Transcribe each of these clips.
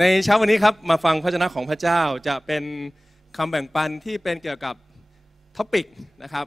ในเช้าวันนี้ครับมาฟังพระวจนะของพระเจ้าจะเป็นคำแบ่งปันที่เป็นเกี่ยวกับ topic นะครับ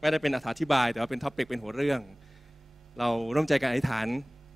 ไม่ได้เป็นอธิบาย แต่ว่าเป็น topic เป็นหัวเรื่อง เราร่วมใจกันอธิษฐาน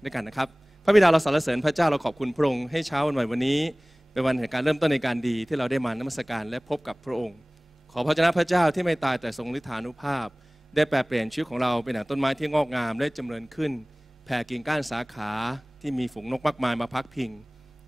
ด้วยกันนะครับ พระบิดาเราสรรเสริญพระเจ้าเราขอบคุณพระองค์ให้เช้าวันใหม่วันนี้ เป็นวันแห่งการเริ่มต้นในการดีที่เราได้มานมัสการและพบกับพระองค์ ขอพระเจ้าพระเจ้าที่ไม่ตายแต่ทรงฤทธานุภาพ ได้แปรเปลี่ยนชีวิตของเราเป็นอย่างต้นไม้ที่งอกงามและจำเริญขึ้น แผ่กิ่งก้านสาขาที่มีฝูงนกมากมายมาพักพิง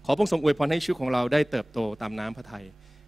ขอพระองค์ทรงอวยพรให้ชีวิตของเราได้เติบโตตามน้ำพระทัย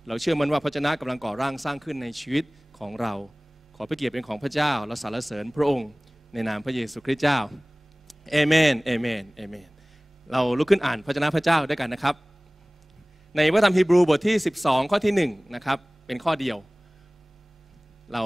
เราเชื่อมันว่าพระเจ้ากำลังก่อร่างสร้างขึ้นในชีวิตของเรา ขอพระเกียรติเป็นของพระเจ้าเราสรรเสริญพระองค์ในนามพระเยซูคริสต์เจ้าเอเมนเอเมนเอเมน เราลุกขึ้นอ่านพระเจ้าพระเจ้าด้วยกันนะครับ ในพระธรรมฮีบรูบทที่ 12 ข้อที่1นะครับ เป็นข้อเดียว เรา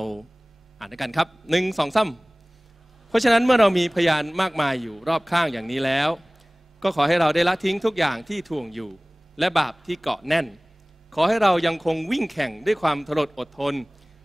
อ่านด้วยกันครับหนึ่งสองซ้ำเพราะฉะนั้นเมื่อเรามีพยานมากมายอยู่รอบข้างอย่างนี้แล้ว ก็ขอให้เราได้ละทิ้งทุกอย่างที่ทวงอยู่ และบาปที่เกาะแน่น ขอให้เรายังคงวิ่งแข่งด้วยความทรดอดทน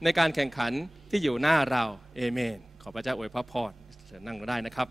ในการแข่งขันที่อยู่หน้าเราเอเมน ขอพระเจ้าอวยพระพรเชิญนั่งก็ได้นะครับ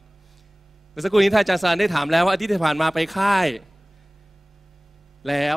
เมื่อสักครู่นี้ท่านอาจารย์สารได้ถามแล้วว่าอาทิตย์ที่ผ่านมาไปค่าย แล้ว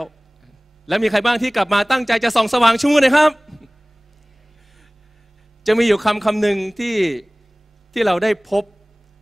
แล้วมีใครบ้างที่กลับมาตั้งใจจะส่องสว่างชุ่มนะครับ จะมีอยู่คำคำหนึ่งที่ที่เราได้พบ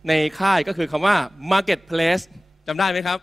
ในค่ายก็คือคำว่า marketplace จำได้ไหมครับ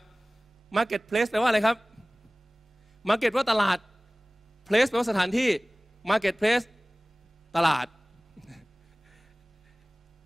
marketplace แปลว่าอะไรครับ market ว่าตลาด place แปลว่าสถานที่ marketplace ตลาด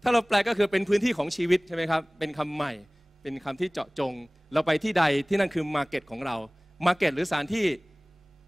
ถ้าเราแปลก็คือเป็นพื้นที่ของชีวิตใช่ไหมครับ เป็นคำใหม่ เป็นคำที่เจาะจง เราไปที่ใดที่นั่นคือ market ของเรา market หรือสถานที่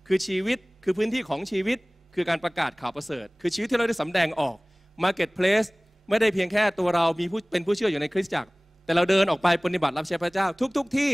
คือชีวิตคือพื้นที่ของชีวิตคือการประกาศข่าวประเสริฐ คือชีวิตที่เราได้สำแดงออก marketplace ไม่ได้เพียงแค่ตัวเรามีผู้เป็นผู้เชื่ออยู่ในคริสตจักร แต่เราเดินออกไปปฏิบัติรับใช้พระเจ้า ทุกๆทที่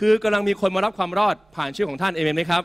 คือกำลังมีคนมารับความรอดผ่านชื่อของท่านเอเมนไหมครับ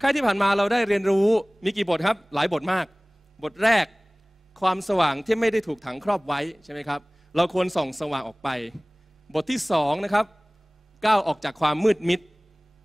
ค่ายที่ผ่านมาเราได้เรียนรู้มีกี่บทครับ หลายบทมาก บทแรกความสว่างที่ไม่ได้ถูกถังครอบไว้ใช่ไหมครับ เราควรส่องสว่างออกไป บทที่สองนะครับก้าวออกจากความมืดมิด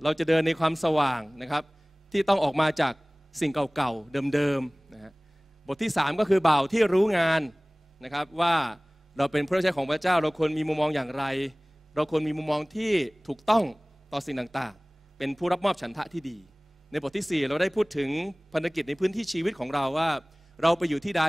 เราจะเดินในความสว่างนะครับ ที่ต้องออกมาจากสิ่งเก่าๆเดิมๆนะฮะบทที่ 3 ก็คือบ่าวที่รู้งานนะครับว่า เราเป็นผู้รับใช้ของพระเจ้า เราควรมีมุมมองอย่างไร เราควรมีมุมมองที่ถูกต้องต่อสิ่งต่างๆ เป็นผู้รับมอบฉันทะที่ดี ในบทที่ 4 เราได้พูดถึงพันธกิจในพื้นที่ชีวิตของเราว่า เราไปอยู่ที่ใด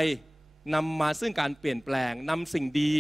นำมาซึ่งการเปลี่ยนแปลงนำสิ่งดี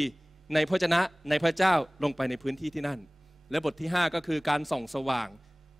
ในพระชนะในพระเจ้าลงไปในพื้นที่ที่นั่น และบทที่ 5 ก็คือการส่องสว่าง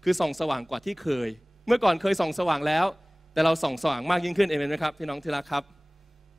คือส่องสว่างกว่าที่เคย เมื่อก่อนเคยส่องสว่างแล้ว แต่เราส่องสว่างมากยิ่งขึ้นเอเมนไหมครับพี่น้องที่รักครับ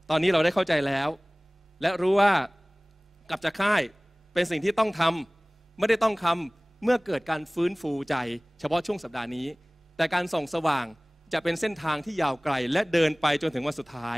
ตอนนี้เราได้เข้าใจแล้ว และรู้ว่า กลับจากค่ายเป็นสิ่งที่ต้องทำไม่ได้ต้องทำเมื่อเกิดการฟื้นฟูใจ เฉพาะช่วงสัปดาห์นี้ แต่การส่องสว่างจะเป็นเส้นทางที่ยาวไกล และเดินไปจนถึงวันสุดท้าย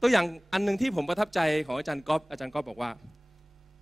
ตัวอย่างอันหนึงที่ผมประทับใจของอาจารย์ก๊อฟอาจารย์ก๊อฟบอกว่า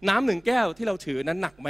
น้ำหนึ่งแก้วที่เราถือนั้นหนักไหม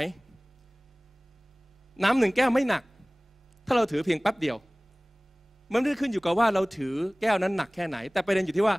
น้ำหนึ่งแก้วไม่หนัก ถ้าเราถือเพียงแป๊บเดียว มันไม่ได้ขึ้นอยู่กับว่าเราถือแก้วนั้นหนักแค่ไหน แต่ประเด็นอยู่ที่ว่า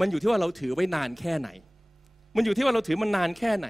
มันอยู่ที่ว่าเราถือไว้นานแค่ไหน มันอยู่ที่ว่าเราถือมันนานแค่ไหน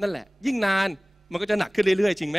นั่นแหละ ยิ่งนานมันก็จะหนักขึ้นเรื่อยๆ จริงไหม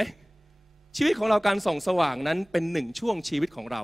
ชีวิตของเราการส่องสว่างนั้นเป็นหนึ่งช่วงชีวิตของเรา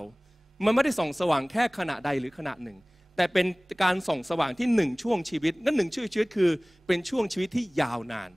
มันไม่ได้ส่องสว่างแค่ขณะใดหรือขณะหนึ่ง แต่เป็นการส่องสว่างที่หนึ่งช่วงชีวิต นั่นหนึ่งชื่อชีวิตคือเป็นช่วงชีวิตที่ยาวนาน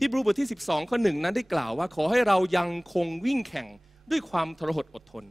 ฮีบรูบทที่ 12 ข้อหนึ่งนั้นได้กล่าวว่า ขอให้เรายังคงวิ่งแข่งด้วยความทรหดอดทน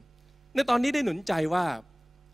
ในตอนนี้ได้หนุนใจว่า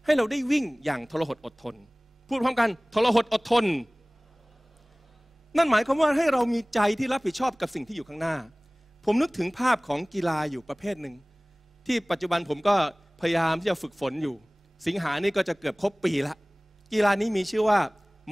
ให้เราได้วิ่งอย่างทรหดอดทน พูดพร้อมกันทรหดอดทน นั่นหมายความว่าให้เรามีใจที่รับผิดชอบกับสิ่งที่อยู่ข้างหน้า ผมนึกถึงภาพของกีฬาอยู่ประเภทหนึ่ง ที่ปัจจุบันผมก็พยายามที่จะฝึกฝนอยู่ สิงหานี่ก็จะเกือบครบปีละ กีฬานี้มีชื่อว่า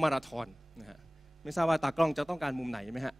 มาราธอนนะฮะไม่ทราบว่าตากล้องจะต้องการมุมไหนไหมฮะ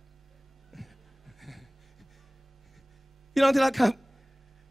พี่น้องที่รักครับ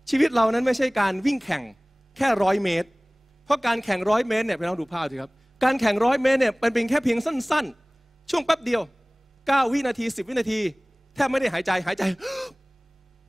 ชีวิตเรานั้นไม่ใช่การวิ่งแข่งแค่ร้อยเมตร เพราะการแข่งร้อยเมตรเนี่ยพี่น้องดูภาพสิครับการแข่งร้อยเมตรเนี่ยมันเป็นแค่เพียงสั้น ๆ ช่วงแป๊บเดียว 9 วินาที 10 วินาที แทบไม่ได้หายใจหายใจ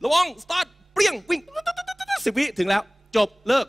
ระวังสตาร์ทเปรี้ยงวิ่งสิบวิถึงแล้ว จบเลิก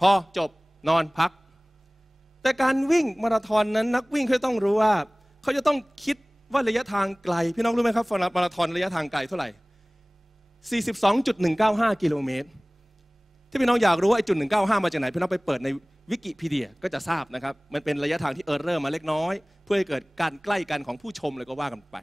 พอจบนอนพัก แต่การวิ่งมาราธอนนั้นนักวิ่งเขาต้องรู้ว่า เขาจะต้องคิดว่าระยะทางไกล พี่น้องรู้ไหมครับมาราธอนระยะทางไกลเท่าไหร่ 42.195 กิโลเมตร ที่พี่น้องอยากรู้ว่าไอ้จุด195 มาจากไหน พี่น้องไปเปิดใน วิกิพีเดียก็จะทราบนะครับ มันเป็นระยะทางที่ error มาเล็กน้อย เพื่อให้เกิดการใกล้กันของผู้ชมเลยก็ว่ากันไป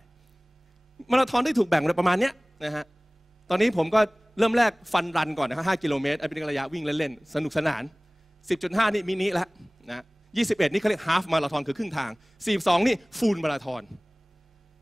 มาราธอนได้ถูกแบ่งไว้ประมาณนี้นะฮะ ตอนนี้ผมก็เริ่มแรก fun run ก่อนนะครับ5กิโลเมตรเป็นระยะวิ่งเล่นๆ สนุกสนาน 10.5 นี่มินิแล้วนะ21 นี่เขาเรียก half marathon คือครึ่งทาง 42 นี่ full marathon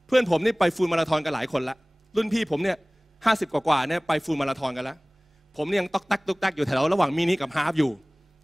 เพื่อนผมนี่ไป full marathon กันหลายคนละ รุ่นพี่ผมเนี่ย50 กว่าๆเนี่ยไป full marathon กันแล้ว ผมเนี่ยยังตอกตักตุกตักอยู่แถวระหว่างมินิกับฮาฟอยู่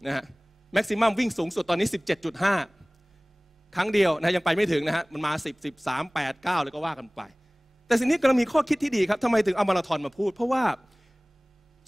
นะฮะ แม็กซิมัมวิ่งสูงสุดตอนนี้ 17.5 ครั้งเดียวนะยังไปไม่ถึงนะฮะมันมา 10 13 8 9เลยก็ว่ากันไป แต่สิ่งนี้กำลังมีข้อคิดที่ดีครับทำไมถึงเอามาราธอนมาพูด เพราะว่า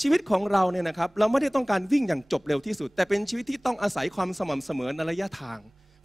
ชีวิตของเราเนี่ยนะครับเราไม่ได้ต้องการวิ่งอย่างจบเร็วที่สุด แต่เป็นชีวิตที่ต้องอาศัยความสม่ำเสมอในระยะทาง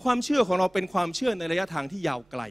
ความเชื่อของเราเป็นความเชื่อในระยะทางที่ยาวไกล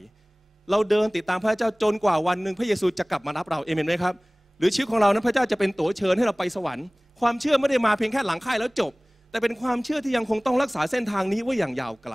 เราเดินติดตามพระเจ้าจนกว่าวันหนึ่งพระเยซูจะกลับมารับเราเอเมนไหมครับหรือชีวิตของเรานั้นพระเจ้าจะเป็นตั๋วเชิญให้เราไปสวรรค์ความเชื่อไม่ได้มาเพียงแค่หลังค่ายแล้วจบ แต่เป็นความเชื่อที่ยังคงต้องรักษาเส้นทางนี้ไว้อย่างยาวไกล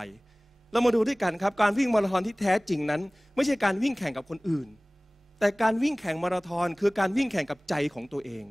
เรามาดูด้วยกันครับ การวิ่งมาราธอนที่แท้จริงนั้น ไม่ใช่การวิ่งแข่งกับคนอื่น แต่การวิ่งแข่งมาราธอนคือการวิ่งแข่งกับใจของตัวเอง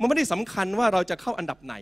มันไม่ได้สำคัญว่าเราจะเข้าอันดับไหน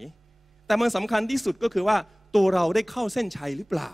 แต่มันสำคัญที่สุดก็คือว่าตัวเราได้เข้าเส้นชัยหรือเปล่า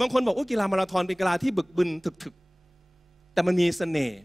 บางคนบอกว่ากีฬามาราธอนเป็นกีฬาที่บึกบึนถึกๆ แต่มันมีเสน่ห์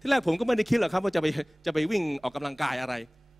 ที่แรกผมก็ไม่ได้คิดหรอกครับว่าจะไปจะไปวิ่งออกกำลังกายอะไร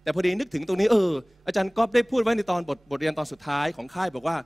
แต่พอดีนึกถึงตรงนี้เอออาจารย์ก๊อฟได้พูดไว้ในตอนบทบทเรียนตอนสุดท้ายของค่ายบอกว่า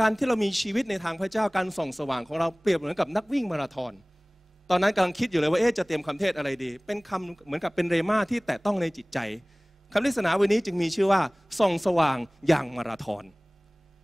การที่เรามีชีวิตในทางพระเจ้าการส่องสว่างของเราเปรียบเหมือนกับนักวิ่งมาราธอน ตอนนั้นกำลังคิดอยู่เลยว่าเอ๊ะจะเตรียมคำเทศอะไรดี เป็นคำเหมือนกับเป็นเรมาที่แตะต้องในจิตใจคำเทศนาวันนี้จึงมีชื่อว่าส่องสว่างอย่างมาราธอน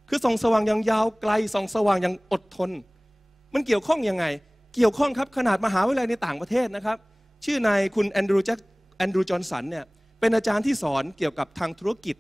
คือส่องสว่างอย่างยาวไกลส่องสว่างอย่างอดทน มันเกี่ยวข้องยังไง เกี่ยวข้องครับขนาดมหาวิทยาลัยในต่างประเทศนะครับ ชื่อนายคุณแอนดรูแจ็คแอนดรูจอห์นสันเนี่ย เป็นอาจารย์ที่สอนเกี่ยวกับทางธุรกิจ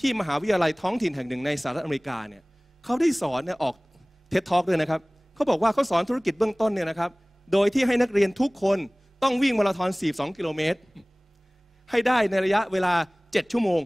ที่มหาวิทยาลัยท้องถิ่นแห่งหนึ่งในสหรัฐอเมริกาเนี่ยเขาได้สอนเนี่ยออกเท็ดทอกด้วยนะครับเขาบอกว่าเขาสอนธุรกิจเบื้องต้นเนี่ยนะครับโดยที่ให้นักเรียนทุกคนต้องวิ่งมาราธอน 42 กิโลเมตร ให้ได้ในระยะเวลา 7 ชั่วโมง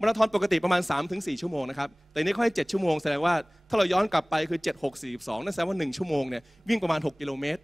มาราธอนปกติประมาณ 3-4 ชั่วโมงนะครับ แต่นี่เขาให้ 7 ชั่วโมง แสดงว่าถ้าเราย้อนกลับไปคือ 7 6 42 นั่นแสดงว่า 1 ชั่วโมงเนี่ยวิ่งประมาณ 6 กิโลเมตร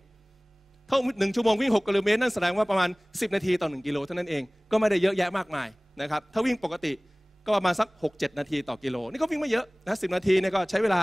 ถ้า1ชั่วโมงวิ่ง 6กิโลเมตรนั่นแสดงว่าประมาณ 10 นาทีต่อ 1 กิโลเท่านั้นเองก็ไม่ได้เยอะแยะมากมายนะครับถ้าวิ่งปกติก็ประมาณสัก 6-7 นาทีต่อกิโล นี่ก็วิ่งไม่เยอะนะ10นาทีเนี่ยก็ใช้เวลา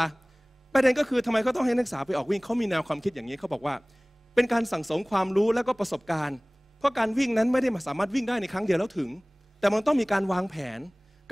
ประเด็นก็คือทำไมเขาต้องให้นักศึกษาไปออกวิ่งเขามีแนวความคิดอย่างนี้เขาบอกว่า เป็นการสั่งสมความรู้และก็ประสบการณ์ เพราะการวิ่งนั้นไม่ได้มาสามารถวิ่งได้ในครั้งเดียวแล้วถึง แต่มันต้องมีการวางแผน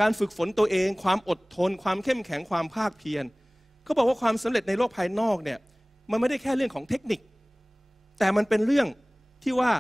การฝึกฝนตัวเอง ความอดทน ความเข้มแข็งความภาคเพียรเขาบอกว่าความสำเร็จในโลกภายนอกเนี่ยมันไม่ได้แค่เรื่องของเทคนิค แต่มันเป็นเรื่องที่ว่า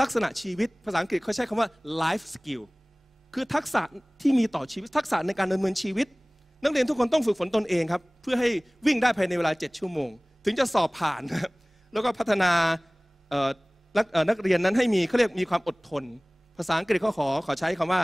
ลักษณะชีวิตภาษาอังกฤษเขาใช้คำว่า life skill คือทักษะที่มีต่อชีวิตทักษะในการดำเนินชีวิต นักเรียนทุกคนต้องฝึกฝนตนเองครับ เพื่อให้วิ่งได้ภายในเวลา 7 ชั่วโมง ถึงจะสอบผ่าน แล้วก็พัฒนานักเอ่อนักเรียนนั้นให้มีเขาเรียกมีความอดทน ภาษาอังกฤษเขาขอขอใช้คำว่า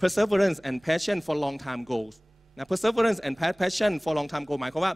perseverance and passion for long time goals นะ perseverance and passion for long time goal หมายความว่า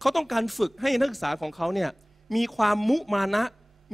เขาต้องการฝึกให้นักศึกษาของเขาเนี่ย มีความมุมานะ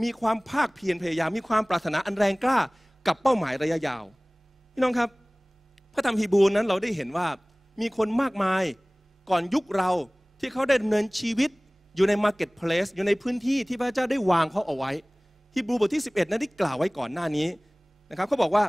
มีความภาคเพียรพยายาม มีความปรารถนาอันแรงกล้ากับเป้าหมายระยะยาวพี่น้องครับพระธรรมฮีบรูนั้นเราได้เห็นว่ามีคนมากมายก่อนยุคเราที่เขาได้ดำเนินชีวิตอยู่ใน Marketplace อยู่ในพื้นที่ที่พระเจ้าได้วางเขาเอาไว้ฮีบรูบทที่ 11 นั้นได้กล่าวไว้ก่อนหน้านี้นะครับเขาบอกว่า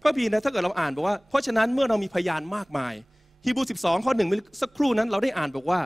พระพีนะถ้าเกิดเราอ่านบอกว่า เพราะฉะนั้นเมื่อเรามีพยานมากมายฮีบรู 12 ข้อหนึ่งเมื่อสักครู่นั้นเราได้อ่านบอกว่า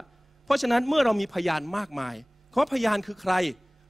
เพราะฉะนั้นเมื่อเรามีพยานมากมาย คำว่าพยานคือใคร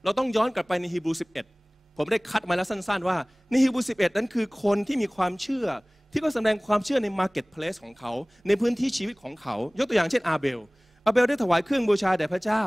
เราต้องย้อนกลับไปในฮีบรู 11 ผมได้คัดมาแล้วสั้น ๆ ว่า ในฮีบรู 11 นั้นคือคนที่มีความเชื่อ ที่ก็แสดงความเชื่อใน Marketplace ของเขา ในพื้นที่ชีวิตของเขา ยกตัวอย่างเช่นอาเบล อาเบลได้ถวายเครื่องบูชาแด่พระเจ้า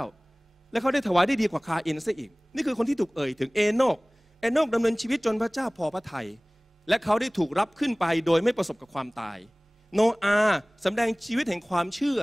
และเขาได้ถวายได้ดีกว่าคาอินซะอีก นี่คือคนที่ถูกเอ่ยถึงเอโนก เอโนกดำเนินชีวิตจนพระเจ้าพอพระทัย และเขาได้ถูกรับขึ้นไปโดยไม่ประสบกับความตาย โนอาห์สำแดงชีวิตแห่งความเชื่อ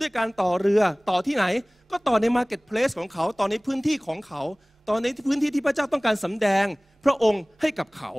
ด้วยการต่อเรือต่อที่ไหน ก็ต่อใน marketplace ของเขา ต่อในพื้นที่ของเขา ต่อในพื้นที่ที่พระเจ้าต้องการสำแดง พระองค์ให้กับเขา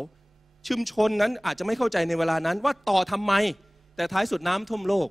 ชุมชนนั้นอาจจะไม่เข้าใจในเวลานั้นว่าต่อทำไม แต่ท้ายสุดน้ำท่วมโลก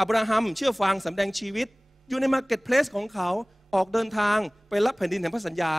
อับราฮัมเชื่อฟังสำแดงชีวิต อยู่ใน marketplace ของเขาออกเดินทางไปรับแผ่นดินแห่งพระสัญญา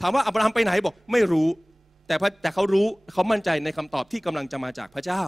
ถามว่าอับราฮัมไปไหนบอกไม่รู้แต่แต่เขารู้เขามั่นใจในคำตอบที่กำลังจะมาจากพระเจ้า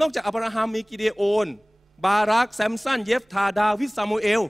นอกจากอับราฮัมมีกิเดโอน บาราคแซมสันเยฟทาดาวิดซามูเอล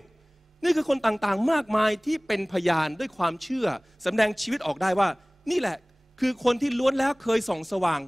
นี่คือคนต่างๆ มากมายที่เป็นพยานด้วยความเชื่อสำแดงชีวิตออกได้ว่า นี่แหละคือคนที่ล้วนแล้วเคยส่องสว่าง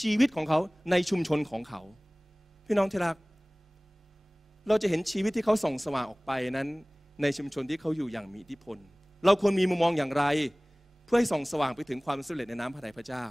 ชีวิตของเขาในชุมชนของเขา พี่น้องที่รัก เราจะเห็นชีวิตที่เขาส่องสว่างออกไปนั้น ในชุมชนที่เขาอยู่อย่างมีอิทธิพล เราควรมีมุมมองอย่างไร เพื่อให้ส่องสว่างไปถึงความสำเร็จในน้ำพระทัยพระเจ้า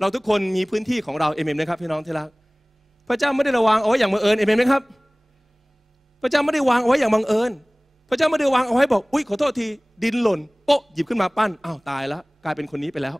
เราทุกคนมีพื้นที่ของเราเอเมนนะครับพี่น้องที่รัก พระเจ้าไม่ได้ระวางเอาไว้อย่างบังเอิญเอเมนไหมครับ พระเจ้าไม่ได้วางเอาไว้อย่างบังเอิญ พระเจ้าไม่ได้วางเอาไว้บอก อุ้ยขอโทษที ดินหล่นโป๊ะหยิบขึ้นมาปั้น อ้าวตายแล้วกลายเป็นคนนี้ไปแล้ว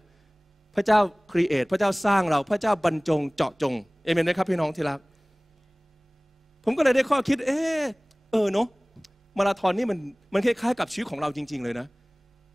พระเจ้าครีเอทพระเจ้าสร้างเรา พระเจ้าบรรจงเจาะจง เอเมนนะครับพี่น้องที่รัก ผมก็เลยได้ข้อคิด เออเออเนาะ มาราธอนนี่มันมันคล้ายๆกับชีวิตของเราจริง ๆ เลยนะ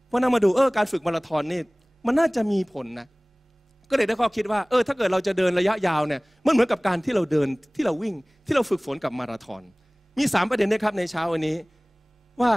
พอนามาดูเออการฝึกมาราธอนนี่มันน่าจะมีผลนะ ก็เลยได้ข้อคิดว่า เออ ถ้าเกิดเราจะเดินระยะยาวเนี่ย มันเหมือนกับการที่เราเดินที่เราวิ่งที่เราฝึกฝนกับมาราธอน มีสามประเด็นนะครับในเช้าวันนี้ ว่า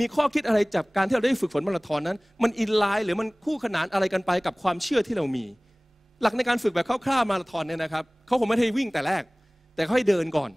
มีข้อคิดอะไรจากการที่เราได้ฝึกฝนมาราธอนนั้น มันอินไลน์หรือมันคู่ขนานอะไรกันไปกับความเชื่อที่เรามี หลักในการฝึกแบบคร่าวๆมาราธอนเนี่ยนะครับเขาคงไม่ได้วิ่งแต่แรก แต่เขาให้เดินก่อน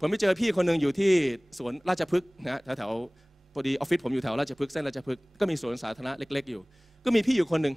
ผมไปเจอพี่คนหนึ่งอยู่ที่สวนราชพฤกษ์นะฮะแถวๆพอดีออฟฟิศผมอยู่แถวราชพฤกษ์เส้นราชพฤกษ์ก็มีสวนสาธารณะเล็ก ๆ อยู่ ก็มีพี่อยู่คนหนึ่ง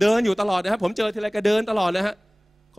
เดินอยู่ตลอดนะครับผมเจอทีไรก็เดินตลอดเลยฮะ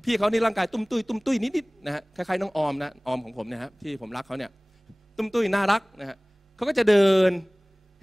พี่เขานี่ร่างกายตุ้มตุ้ยตุ้มตุ้ยนิดๆนะฮะคล้ายๆน้องออมนะออมของผมเนะฮะที่ผมรักเขาเนี่ยตุ้มตุ้ยน่ารักนะฮะเขาก็จะเดิน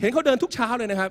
เห็นเขาเดินทุกเช้าเลยนะครับ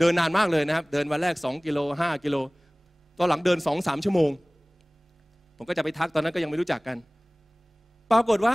เดินนานมากเลยนะครับ เดินวันแรก 2กิโล5กิโลตอนหลังเดิน2 3ชั่วโมง ผมก็จะไปทักตอนนั้นก็ยังไม่รู้จักกัน ปรากฏว่า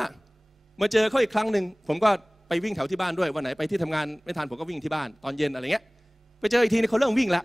มาเจอเขาอีกครั้งหนึ่งผมก็ไปวิ่งแถวที่บ้านด้วยวันไหนไปที่ทำงานไม่ทันผมก็วิ่งที่บ้านตอนเย็นอะไรเงี้ยไปเจออีกทีเขาเริ่มวิ่งแล้ว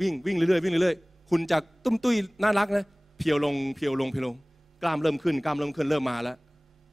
วิ่งวิ่งเรื่อยๆวิ่งเรื่อยๆ หุ่นจากตุ้มตุ้ยน่ารักนะเพียวลงเพียวลงเพียวลง กล้ามเริ่มขึ้นกล้ามเริ่มขึ้นเริ่มมาแล้ว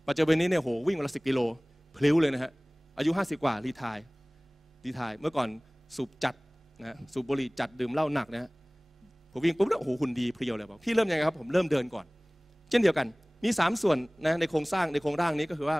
ปัจจุบันนี้เนี่ยโหวิ่งวันละสิบกิโลพลิ้วเลยนะฮะอายุ 50 กว่ารีทายรีทายเมื่อก่อนสูบจัดนะสูบบุหรี่จัดดื่มเหล้าหนักนะผมวิ่งปุ๊บแล้วโอ้โหหุ่นดีเพรียวเลยบอกพี่เริ่มยังไงครับผมเริ่มเดินก่อน เช่นเดียวกันมี 3 ส่วนนะในโครงสร้างในโครงร่างนี้ก็คือว่า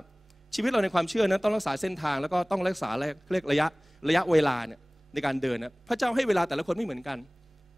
ชีวิตเราในความเชื่อนั้นต้องรักษาเส้นทางแล้วก็ต้องรักษาเรียกระยะระยะเวลาเนี่ยในการเดินนะพระเจ้าให้เวลาแต่ละคนไม่เหมือนกัน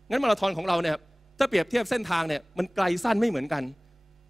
งั้นมาราธอนของเราเนี่ยถ้าเปรียบเทียบเส้นทางเนี่ยมันไกลสั้นไม่เหมือนกัน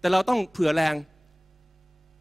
แต่เราต้องเผื่อแรง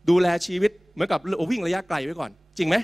ดูแลชีวิตเหมือนกับวิ่งระยะไกลไว้ก่อน จริงไหม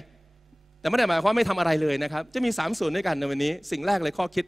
แต่ไม่ได้หมายความว่าไม่ทำอะไรเลยนะครับ จะมี 3 ส่วนด้วยกันในวันนี้ สิ่งแรกเลยข้อคิด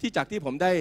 ที่จากที่ผมได้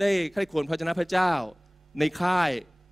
ได้ใคร่ควรพระเจ้าพระเจ้า ในค่าย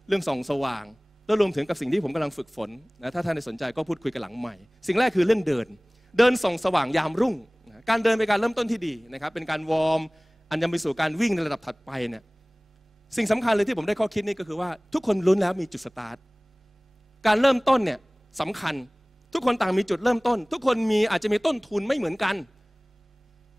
เรื่องส่องสว่าง แล้วรวมถึงกับสิ่งที่ผมกำลังฝึกฝนนะถ้าท่านสนใจก็พูดคุยกันหลังใหม่ สิ่งแรกคือเรื่องเดิน เดินส่องสว่างยามรุ่ง การเดินเป็นการเริ่มต้นที่ดีนะครับเป็นการ warm อันยังไปสู่การวิ่งในระดับถัดไปเนี่ยสิ่งสำคัญเลยที่ผมได้ข้อคิดนี่ก็คือว่าทุกคนล้วนแล้วมีจุดสตาร์ทการเริ่มต้นเนี่ยสำคัญทุกคนต่างมีจุดเริ่มต้น ทุกคนมีอาจจะมีต้นทุนไม่เหมือนกัน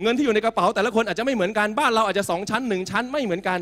เงินที่อยู่ในกระเป๋า แต่ละคนอาจจะไม่เหมือนกันบ้านเราอาจจะสองชั้นหนึ่งชั้นไม่เหมือนกัน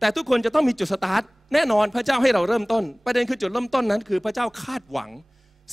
แต่ทุกคนจะต้องมีจุดสตาร์ทแน่นอนพระเจ้าให้เราเริ่มต้น ประเด็นคือจุดเริ่มต้นนั้น คือพระเจ้าคาดหวัง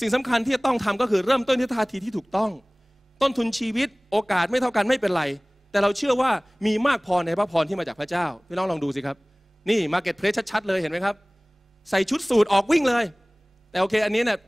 สิ่งสำคัญที่จะต้องทำก็คือเริ่มต้นที่ท่าทีที่ถูกต้อง ต้นทุนชีวิตโอกาสไม่เท่ากันไม่เป็นไร แต่เราเชื่อว่ามีมากพอในพระพรที่มาจากพระเจ้าพี่น้องลองดูสิครับ นี่ marketplace ชัดๆเลยเห็นไหมครับ ใส่ชุดสูทออกวิ่งเลย แต่โอเคอันนี้เนี่ย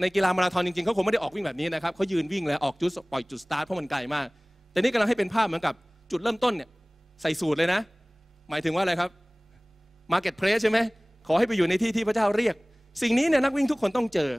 ในกีฬามาราธอนจริงๆเขาคงไม่ได้ออกวิ่งแบบนี้นะครับเขายืนวิ่งแล้วออกจุดปล่อยจุดสตาร์ทเพราะมันไกลมาก แต่นี่กำลังให้เป็นภาพเหมือนกับจุดเริ่มต้นเนี่ยใส่สูทเลยนะ หมายถึงว่าอะไรครับmarketplace ใช่ไหมขอให้ไปอยู่ในที่ที่พระเจ้าเรียก สิ่งนี้เนี่ยนักวิ่งทุกคนต้องเจอ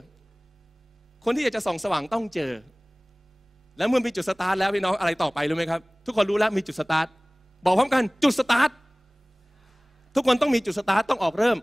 คนที่อยากจะส่องสว่างต้องเจอ แล้วเมื่อมีจุดสตาร์ทแล้วพี่น้องอะไรต่อไปรู้ไหมครับ ทุกคนรู้แล้วมีจุดสตาร์ทบอกพร้อมกันจุดสตาร์ททุกคนต้องมีจุดสตาร์ทต้องออกเริ่ม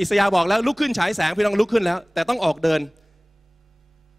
อิสยาห์บอกแล้วลุกขึ้นฉายแสงพี่น้องลุกขึ้นแล้ว แต่ต้องออกเดิน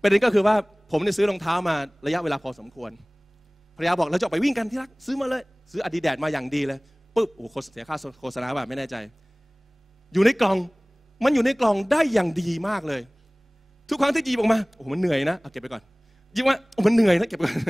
ประเด็นก็คือว่าผมได้ซื้อรองเท้ามาระยะเวลาพอสมควรภรรยาบอกเราจะออกไปวิ่งกันที่รักซื้อมาเลย ซื้ออาดิดาสมาอย่างดีเลยปุ๊บโอ้โหเสียค่าโฆษณาแบบไม่แน่ใจ อยู่ในกล่องมันอยู่ในกล่องได้อย่างดีมากเลย ทุกครั้งที่หยิบออกมาโอ้โหมันเหนื่อยนะเอาเก็บไปก่อน ยิ่งว่ามันเหนื่อยนะเก็บไปก่อน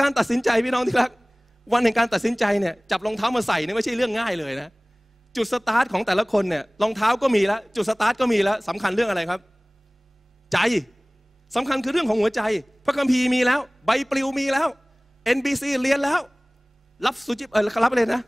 การตัดสินใจพี่น้องที่รัก วันแห่งการตัดสินใจเนี่ยจับรองเท้ามาใส่เนี่ยไม่ใช่เรื่องง่ายเลยนะจุดสตาร์ทของแต่ละคนเนี่ยรองเท้าก็มีแล้วจุดสตาร์ทก็มีแล้วสำคัญเรื่องอะไรครับ ใจสำคัญคือเรื่องของหัวใจ พระคัมภีร์มีแล้ว ใบปลิวมีแล้ว NBC เรียนแล้ว รับสุจิเออรับอะไรนะ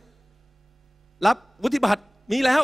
รับวุฒิบัตรมีแล้ว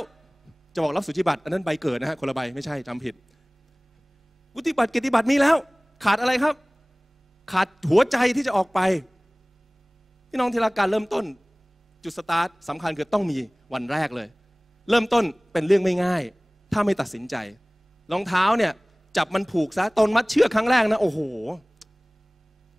จะบอกรับสุจิบัตรอันนั้นใบเกิดนะฮะคนละใบไม่ใช่จำผิด วุฒิบัตรเกียรติบัตรมีแล้ว ขาดอะไรครับ ขาดหัวใจที่จะออกไป พี่น้องที่รักการเริ่มต้น จุดสตาร์ทสำคัญคือต้องมีวันแรกเลย เริ่มต้นเป็นเรื่องไม่ง่าย ถ้าไม่ตัดสินใจรองเท้าเนี่ยจับมันผูกซะตอนมัดเชือกครั้งแรกนะโอ้โห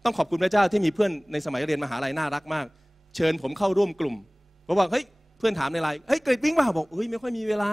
ต้องขอบคุณพระเจ้าที่มีเพื่อนในสมัยเรียนมหาลัยน่ารักมาก เชิญผมเข้าร่วมกลุ่มผมบอกเฮ้ยเพื่อนถามในไลน์เฮ้ยเกรดวิ่งป่ะบอกเฮ้ยไม่ค่อยมีเวลา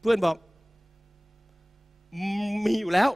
เพื่อนบอก มีอยู่แล้ว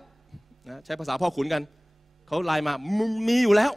นะใช้ภาษาพ่อขุนกัน เขาไลน์มามีอยู่แล้ว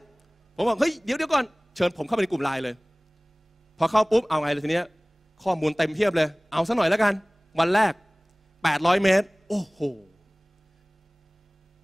ผมบอกเฮ้ยเดี๋ยวเดี๋ยวก่อนเชิญผมเข้าไปในกลุ่มไลน์เลย พอเข้าปุ๊บเอาไงเลยทีเนี้ยข้อมูลเต็มเพียบเลย เอาซะหน่อยแล้วกัน วันแรก 800 เมตร โอ้โห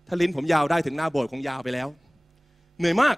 ถ้าลิ้นผมยาวได้ถึงหน้าโบสถ์คงยาวไปแล้ว เหนื่อยมาก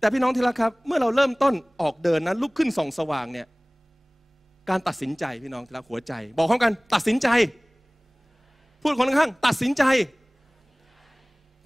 แต่พี่น้องที่รักครับ เมื่อเราเริ่มต้นออกเดินนะลุกขึ้นส่องสว่างเนี่ยการตัดสินใจพี่น้องที่รักหัวใจ บอกพร้อมกันตัดสินใจ พูดคนข้าง ตัดสินใจ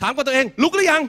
ถามกับตัวเอง ลุกหรือยัง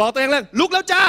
บอกตัวเองเลยลุกแล้วจ้า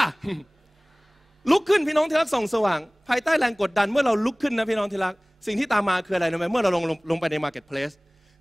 ลุกขึ้นพี่น้องที่รักส่องสว่าง ภายใต้แรงกดดันเมื่อเราลุกขึ้นนะพี่น้องที่รัก สิ่งที่ตามมาคืออะไรนะไหมเมื่อเราลงลงลงไปใน marketplace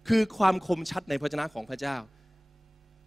คือความคมชัดในพระวจนะของพระเจ้า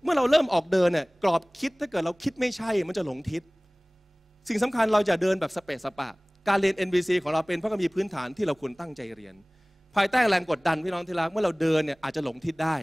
เมื่อเราเริ่มออกเดินเนี่ยกรอบคิดถ้าเกิดเราคิดไม่ใช่ มันจะหลงทิศ สิ่งสำคัญเราจะเดินแบบสะเปะสะปะ การเรียน NBC ของเราเป็นเพราะมีพื้นฐานที่เราควรตั้งใจเรียน ภายใต้แรงกดดันพี่น้องที่รักเมื่อเราเดินเนี่ยอาจจะหลงทิศได้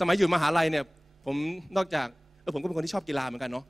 สมัยอยู่มหาลัยเนี่ย ผมนอกจากเออผมก็เป็นคนที่ชอบกีฬาเหมือนกันเนาะ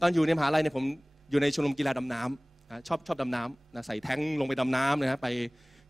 ตอนอยู่ในมหาลัยเนี่ยผมอยู่ในชมรมกีฬาดำน้ำนะชอบชอบดำน้ำนะใส่แท้งลงไปดำน้ำนะฮะไป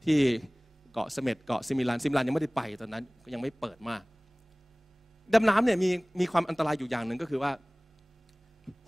ที่เกาะเสม็ดเกาะซิมิลันซิมิลันยังไม่ได้ไปตอนนั้นก็ยังไม่เปิดมากดำน้ำเนี่ยมีมีความอันตรายอยู่อย่างหนึ่งก็คือว่า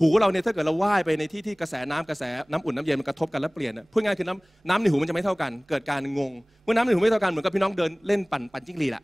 หูเราเนี่ยถ้าเกิดเราว่ายไปในที่ที่กระแสน้ำกระแสน้ำอุ่นน้ำเย็นมันกระทบกันแล้วเปลี่ยนพูดง่ายคือน้ำน้ำในหูมันจะไม่เท่ากัน เกิดการงงเมื่อน้ำในหูไม่เท่ากันเหมือนกับพี่น้องเดินเล่นปั่นปั่นจิ้งหรีดอะ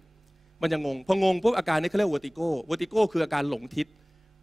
มันจะงงพองงปุ๊บอาการนี้เขาเรียก vertigo vertigo คืออาการหลงทิศ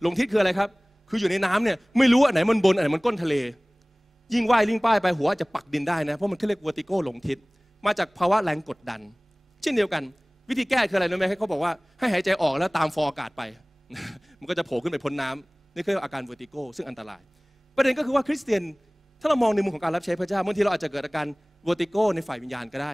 หลงทิศคืออะไรครับ คืออยู่ในน้ำเนี่ยไม่รู้อันไหนมันบนอันไหนมันก้นทะเล ยิ่งว่ายยิ่งว่ายไปหัวจะปักดินได้นะเพราะมันเรียก vertigo หลงทิศมาจากภาวะแรงกดดัน เช่นเดียวกัน วิธีแก้คืออะไรรู้ไหมเขาบอกว่าให้หายใจออกแล้วตามฟองอากาศไป มันก็จะโผล่ขึ้นไปพ้นน้ำนี่คืออาการ vertigo ซึ่งอันตราย ประเด็นก็คือว่าคริสเตียนถ้าเรามองในมุมของการรับใช้พระเจ้าบางทีเราอาจจะเกิดอาการวอติโก้ในฝ่ายวิญญาณก็ได้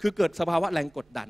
คือเกิดสภาวะแรงกดดัน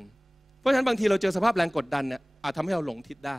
เพราะฉะนั้นบางทีเราเจอสภาพแรงกดดันเนี่ยอาจทำให้เราหลงทิศได้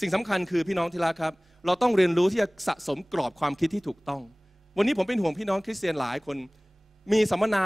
สิ่งสำคัญคือพี่น้องที่รักครับ เราต้องเรียนรู้ที่จะสะสมกรอบความคิดที่ถูกต้อง วันนี้ผมเป็นห่วงพี่น้องคริสเตียนหลายคนมีสัมมนา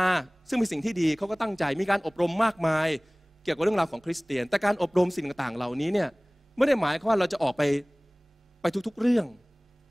ซึ่งเป็นสิ่งที่ดีเขาก็ตั้งใจมีการอบรมมากมาย เกี่ยวกับเรื่องราวของคริสเตียน แต่การอบรมสิ่งต่างๆ เหล่านี้เนี่ยไม่ได้หมายความว่าเราจะออกไปไปทุกๆเรื่อง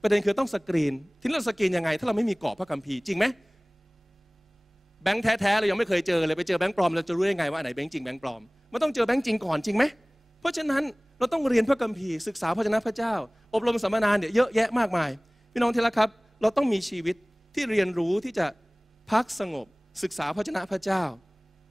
ประเด็นคือต้องสกรีนที่เราสกรีนยังไง ถ้าเราไม่มีกรอบพระคัมภีร์จริงไหมแบงค์แท้ๆเรายังไม่เคยเจอเลยไปเจอแบงค์ปลอมเราจะรู้ได้ไงว่าไหนแบงค์จริงแบงค์ปลอม มันต้องเจอแบงค์จริงก่อนจริงไหมเพราะฉะนั้นเราต้องเรียนพระคัมภีร์ศึกษาพระชนะพระเจ้า อบรมสัมมนาเนี่ยเยอะแยะมากมาย พี่น้องที่รักครับ เราต้องมีชีวิตที่เรียนรู้ที่จะพักสงบ ศึกษาพระชนะพระเจ้า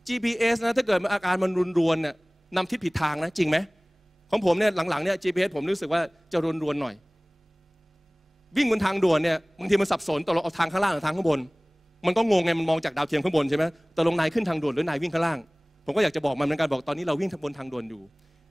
GPS นะถ้าเกิดอาการมันรุนรวนเนี่ยนำทิศผิดทางนะจริงไหมของผมเนี่ยหลังๆเนี่ย GPS ผมรู้สึกว่าจะรุนรวนหน่อย วิ่งบนทางด่วนเนี่ยบางทีมันสับสนตกลงเอาทางข้างล่างหรือทางข้างบน มันก็งงไงมันมองจากดาวเทียมข้างบนใช่ไหมตกลงนายขึ้นทางด่วนหรือนายวิ่งข้างล่าง ผมก็อยากจะบอกมันเหมือนกันบอกตอนนี้เราวิ่งบนทางด่วนอยู่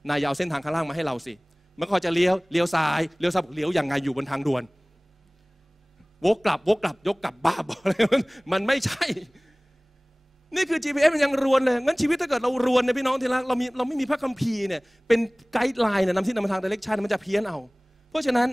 นายยาวเส้นทางข้างล่างมาให้เราสิ มันก็จะเลี้ยวเลี้ยวซ้ายเลี้ยวซ้ายเลี้ยวอย่างไงอยู่บนทางด่วนวกกลับวกกลับยกกลับบ้าบออะไรมันไม่ใช่ นี่คือ GPS มันยังรวนเลยงั้นชีวิตถ้าเกิดเรารวนเนี่ยพี่น้องที่รักเรามีเราไม่มีพระคัมภีร์เนี่ยเป็นไกด์ไลน์เนี่ยนำที่นำทางดิเรกชันมันจะเพี้ยนเอา เพราะฉะนั้น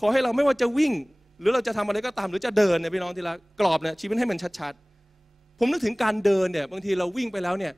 ขอให้เราไม่ว่าจะวิ่ง หรือเราจะทำอะไรก็ตามหรือจะเดินเนี่ยพี่น้องที่รักกรอบเนี่ยชีวิตให้มันชัดๆผมนึกถึงการเดินเนี่ยบางทีเราวิ่งไปแล้วเนี่ย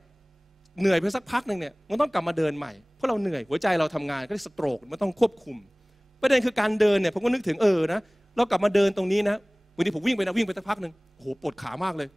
เหนื่อยไปสักพักหนึ่งเนี่ยมันต้องกลับมาเดินใหม่เพราะเราเหนื่อยหัวใจเราทำงานก็สโตรกมันต้องควบคุม ประเด็นคือการเดินเนี่ยผมก็นึกถึงเออนะเรากลับมาเดินตรงนี้นะวันนี้ผมวิ่งไปนะวิ่งไปสักพักหนึ่งโอ้โหปวดขามากเลย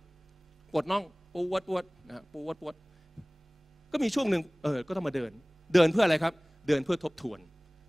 ปวดน่องปวดปวดนะปวดปวดก็มีช่วงหนึ่งเออก็ต้องมาเดิน เดินเพื่ออะไรครับ เดินเพื่อทบทวน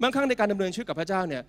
บางครั้งในการดำเนินชีวิตกับพระเจ้าเนี่ย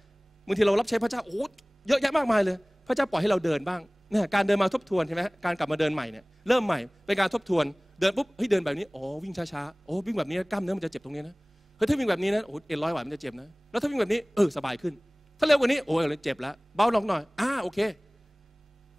บางทีเรารับใช้พระเจ้าโอ้เยอะแยะมากมายเลย พระเจ้าปล่อยให้เราเดินบ้างเนี่ยการเดินมาทบทวนใช่ไหมการกลับมาเดินใหม่เนี่ยเริ่มใหม่เป็นการทบทวนเดินปุ๊บเฮ้ยเดินแบบนี้อ๋อวิ่งช้าๆโอ้วิ่งแบบนี้กล้ามเนื้อมันจะเจ็บตรงนี้นะเฮ้ยถ้าวิ่งแบบนี้นะโอ้เอ็นร้อยหวานมันจะเจ็บนะแล้วถ้าวิ่งแบบนี้เออสบายขึ้น ถ้าเร็วกว่านี้โอ้ยเจ็บแล้วเบาลงหน่อยอ่าโอเค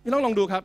พี่น้องลองดูครับ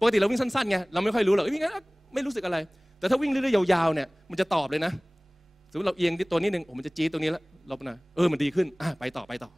ปกติเราวิ่งสั้นๆไงเราไม่ค่อยรู้หรอกวิ่งงั้นไม่รู้สึกอะไร แต่ถ้าวิ่งเรื่อยๆยาวๆเนี่ยมันจะตอบเลยนะสมมติเราเอียงตัวนี้หนึ่งโอ้มันจะจี๊ดตรงนี้แล้วลบน่อยเออมันดีขึ้นอ่าไปต่อไปต่อ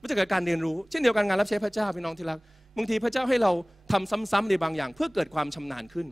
มันจะเกิดการเรียนรู้เช่นเดียวกันงานรับใช้พระเจ้าพี่น้องที่รักบางทีพระเจ้าให้เราทำซ้ำๆในบางอย่าง เพื่อเกิดความชำนาญขึ้น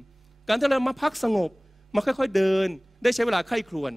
การที่เรามาพักสงบมาค่อยๆเดิน ได้ใช้เวลาไข้ครวน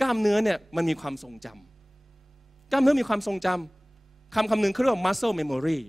กล้ามเนื้อเนี่ยมันมีความทรงจำกล้ามเนื้อมีความทรงจำคำคำหนึ่งเขาเรียกว่า muscle memory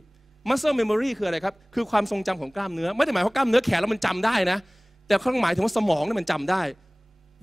muscle memory คืออะไรครับ คือความทรงจำของกล้ามเนื้อ ไม่ได้หมายว่ากล้ามเนื้อแขนแล้วมันจำได้นะ แต่เขาหมายถึงว่าสมองเนี่ยมันจำได้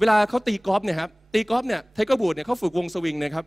เวลาเขาตีกอล์ฟเนี่ยครับ ตีกอล์ฟเนี่ย ไทเกอร์วูดส์เนี่ยเขาฝึกวงสวิงนะครับ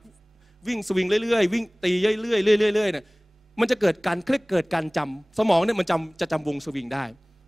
วิ่งสวิงเรื่อยๆ วิ่งตีเรื่อยๆ เรื่อยๆเนี่ย มันจะเกิดการคลิกเกิดการจำสมองเนี่ยมันจำจะจำวงสวิงได้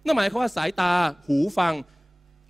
นั่นหมายความว่าสายตาหูฟัง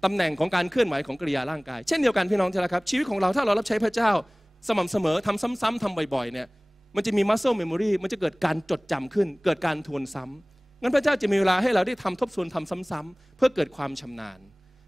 ตำแหน่งของการเคลื่อนไหวของกริยาร่างกาย เช่นเดียวกันพี่น้องเจ้าครับ ชีวิตของเราถ้าเรารับใช้พระเจ้าสม่ำเสมอทำซ้ำๆทำบ่อยๆเนี่ยมันจะมี muscle memory มันจะเกิดการจดจำขึ้น เกิดการทวนซ้ำ งั้นพระเจ้าจะมีเวลาให้เราได้ทำทบทวนทำซ้ำๆเพื่อเกิดความชำนาญ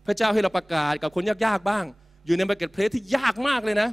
พระเจ้าให้เราประกาศกับคนยากๆบ้าง อยู่ใน marketplace ที่ยากมากเลยนะ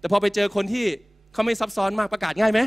แต่พอไปเจอคนที่เขาไม่ซับซ้อนมากประกาศง่ายไหม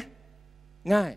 ง่าย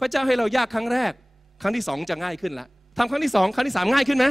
พระเจ้าให้เรายากครั้งแรก ครั้งที่สองจะง่ายขึ้นละ ทำครั้งที่สองครั้งที่สามง่ายขึ้นไหม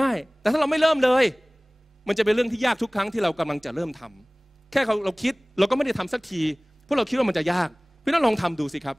ง่าย แต่ถ้าเราไม่เริ่มเลย มันจะเป็นเรื่องที่ยากทุกครั้งที่เรากำลังจะเริ่มทำแค่เราเราคิดเราก็ไม่ได้ทำสักทีเพราะเราคิดว่ามันจะยากพี่น้องลองทำดูสิครับ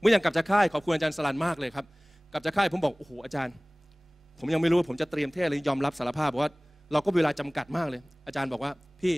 เมื่ออย่างกลับจากค่ายขอบคุณอาจารย์สลันมากเลยครับกลับจากค่ายผมบอกโอ้โหอาจารย์ ผมยังไม่รู้ว่าผมจะเตรียมเทศเลยยอมรับสารภาพบอกว่าเราก็เวลาจำกัดมากเลย อาจารย์บอกว่าพี่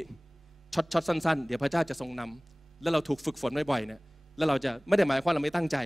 ช็อตช็อตสั้นๆ เดี๋ยวพระเจ้าจะทรงนำแล้วเราถูกฝึกฝนบ่อยๆเนี่ยแล้วเราจะไม่ได้หมายความเราไม่ตั้งใจ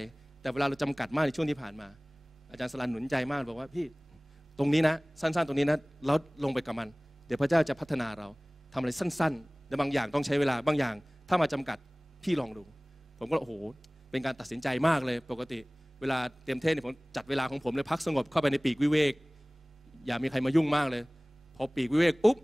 แต่เวลาเราจำกัดมากในช่วงที่ผ่านมา อาจารย์สลันหนุนใจมากบอกว่าพี่ตรงนี้นะ สั้น ๆ ตรงนี้นะแล้วลงไปกับมัน เดี๋ยวพระเจ้าจะพัฒนาเราทำอะไรสั้นๆแต่บางอย่างต้องใช้เวลาบางอย่าง ถ้ามาจำกัดพี่ลองดู ผมก็โอ้โหเป็นการตัดสินใจมากเลยปกติ เวลาเตรียมเทศเนี่ยผมจัดเวลาของผมเลยพักสงบเข้าไปในปีกวิเวก อย่ามีใครมายุ่งมากเลย พอปีกวิเวกปุ๊บ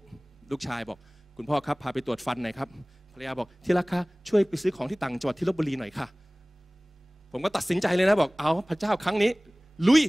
ลูกชายบอก คุณพ่อครับพาไปตรวจฟันหน่อยครับภรรยาบอกที่รักคะช่วยไปซื้อของที่ต่างจังหวัดที่ลพบุรีหน่อยค่ะ ผมก็ตัดสินใจเลยนะบอกเอาพระเจ้าครั้งนี้ ลุย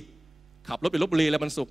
ขับรถไปลพบุรีแล้วมันสุก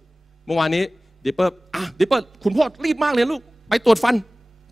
เมื่อวานนี้ดิปเปอร์อะดิปเปอร์คุณพ่อรีบมากเลยลูก ไปตรวจฟัน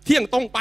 เที่ยงตรงไป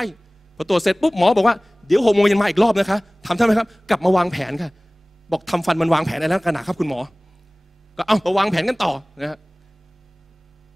พอตรวจเสร็จปุ๊บหมอบอกว่าเดี๋ยวหกโมงเย็นมาอีกรอบนะคะทำใช่ไหมครับ กลับมาวางแผนค่ะ บอกทำฟันมันวางแผนอะไรแล้วขนาดครับคุณหมอ ก็เอามาวางแผนกันต่อนะฮะ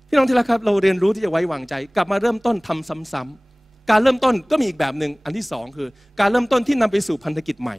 พี่น้องที่รักครับ เราเรียนรู้ที่จะไว้วางใจ กลับมาเริ่มต้นทำซ้ำๆการเริ่มต้นก็มีอีกแบบหนึ่งอันที่สองคือ การเริ่มต้นที่นำไปสู่พันธกิจใหม่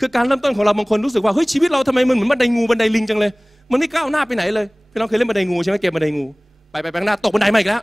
คือการเริ่มต้นของเราบางคนรู้สึกว่าเฮ้ยชีวิตเราทำไมมันเหมือนบันไดงูบันไดลิงจังเลย มันไม่ก้าวหน้าไปไหนเลยพี่น้องเคยเล่นบันไดงูใช่ไหมเกมบันไดงูไปไปไปข้างหน้าตกบันไดมาอีกแล้ว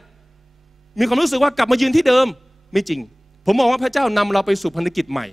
มีความรู้สึกว่ากลับมายืนที่เดิมไม่จริง ผมมองว่าพระเจ้านำเราไปสู่พันธกิจใหม่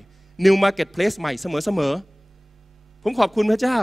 New Marketplace ใหม่เสมอๆผมขอบคุณพระเจ้า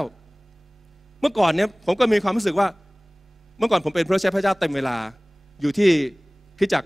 เมื่อก่อนเนี่ยผมก็มีความรู้สึกว่า เมื่อก่อนผมเป็นพระใช้พระเจ้าเต็มเวลาอยู่ที่คิดจัก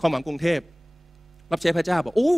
ความหวังกรุงเทพ รับใช้พระเจ้าบอกโอ้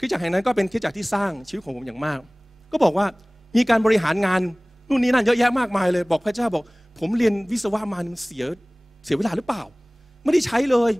คริดจักรแห่งนั้นก็เป็นคริดจักรที่สร้างชีวิตของผมอย่างมาก ก็บอกว่ามีการบริหารงานนู่นนี่นั่นเยอะแยะมากมายเลย บอกพระเจ้าบอก ผมเรียนวิศวะมามันเสียเสียเวลาหรือเปล่า ไม่ได้ใช้เลย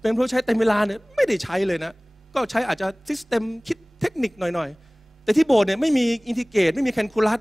เป็นเพราะใช้เต็มเวลาเนี่ยไม่ได้ใช้เลยนะ ก็ใช้อาจจะ system คิดเทคนิคหน่อยๆ แต่ที่โบสถ์เนี่ยไม่มี integrate ไม่มีแคลคูลัส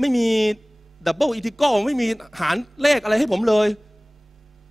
ไม่มี double integrate ไม่มีหารเลขอะไรให้ผมเลย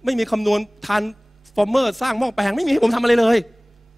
ไม่มีคำนวณ transformer สร้างหม้อแปลง ไม่มีให้ผมทำอะไรเลย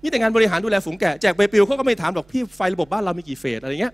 มีแต่งานบริหารดูแลฝูงแกะแจกใบปลิวเขาก็ไม่ถามหรอกพี่ไฟระบบบ้านเรามีกี่เฟสอะไรเงี้ย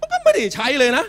มันก็ไม่ได้ใช้เลยนะ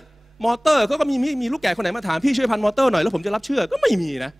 มอเตอร์เขาก็มีมีลูกแกะคนไหนมาถามพี่ช่วยพันมอเตอร์หน่อยแล้วผมจะรับเชื่อก็ไม่มีนะ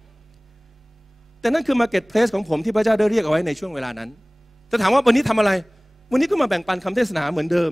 แต่นั่นคือ marketplace ของผมที่พระเจ้าได้เรียกเอาไว้ในช่วงเวลานั้นจะถามว่าวันนี้ทำอะไร วันนี้ก็มาแบ่งปันคำเทศนาเหมือนเดิม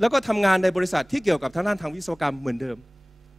แล้วก็ทำงานในบริษัทที่เกี่ยวกับทางด้านทางวิศวกรรมเหมือนเดิม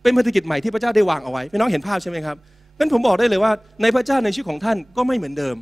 เป็นพันธกิจใหม่ที่พระเจ้าได้วางเอาไว้พี่น้องเห็นภาพใช่ไหมครับงั้นผมบอกได้เลยว่าในพระเจ้าในชีวิตของท่านก็ไม่เหมือนเดิม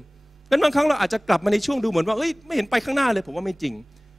งั้นบางครั้งเราอาจจะกลับมาในช่วงดูเหมือนว่าเอ้ยไม่เห็นไปข้างหน้าเลยผมว่าไม่จริง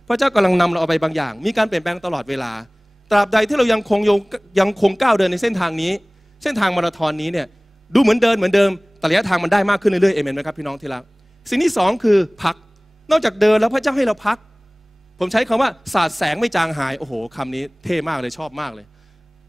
พระเจ้ากำลังนำเราเอาไปบางอย่าง มีการเปลี่ยนแปลงตลอดเวลา ตราบใดที่เรายังคงยังคงก้าวเดินในเส้นทางนี้ เส้นทางมาราธอนนี้เนี่ยดูเหมือนเดินเหมือนเดิมแต่ระยะทางมันได้มากขึ้นเรื่อยๆเอเมนไหมครับพี่น้องที่รักสิ่งที่สองคือพักนอกจากเดินแล้วพระเจ้าให้เราพัก ผมใช้คำว่าสาดแสงไม่จางหายโอ้โหคำนี้เท่มากเลยชอบมากเลย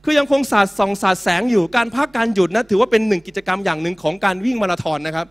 คือยังคงสาดส่องสาดแสงอยู่การพักการหยุดนะถือว่าเป็นหนึ่งกิจกรรมอย่างหนึ่งของการวิ่งมาราธอนนะครับ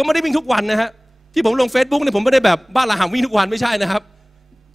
ก็ไม่ได้วิ่งทุกวันนะฮะที่ผมลง Facebook เนี่ยผมไม่ได้แบบบ้านละหามวิ่งทุกวันไม่ใช่นะครับ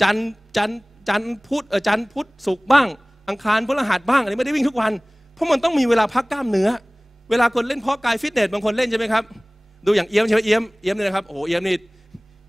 จันจันจันพุธเออจันพุธศุกร์บ้าง อังคารพฤหัสบ้างอะไรไม่ได้วิ่งทุกวัน เพราะมันต้องมีเวลาพักกล้ามเนื้อ เวลาคนเล่นเพาะกายฟิตเนสบางคนเล่นใช่ไหมครับดูอย่างเอี้ยมใช่ไหมเอี้ยมเอี้ยมเนี่ยนะครับโอ้โหเอี้ยมนี่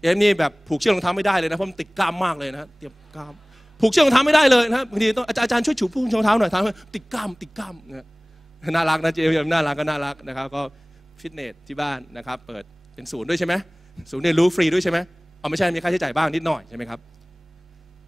เอ็มนี่แบบผูกเชือกรองเท้าไม่ได้เลยนะเพราะมันติดกล้ามมากเลยนะเตรียมกล้ามผูกเชือกรองเท้าไม่ได้เลยนะบางทีต้องอาจารย์ช่วยฉูบผูกรองเท้าหน่อยทำติดกล้ามติดกล้ามนะน่ารักนะเจมน่ารักก็น่ารักนะครับก็ ฟิตเนสที่บ้านนะครับเปิดเป็นศูนย์ด้วยใช่ไหมศูนย์เรียนรู้ฟรีด้วยใช่ไหมเอาไม่ใช่มีค่าใช้จ่ายบ้างนิดหน่อยใช่ไหมครับ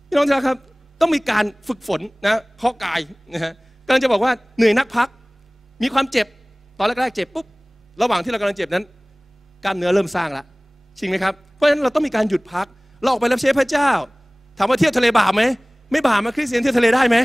พี่น้องครับต้องมีการฝึกฝนนะเพาะกายนะฮะกำลังจะบอกว่าเหนื่อยนักพัก มีความเจ็บตอนแรกๆเจ็บปุ๊บระหว่างที่เรากำลังเจ็บนั้นกล้ามเนื้อเริ่มสร้างแล้วจริงไหมครับเพราะฉะนั้นเราต้องมีการหยุดพัก เราออกไปรับใช้พระเจ้าถามว่าเที่ยวทะเลบาปไหมไม่บาปมาคริสเตียนเที่ยวทะเลได้ไหม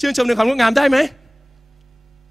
ชื่นชมในความงดงามได้ไหม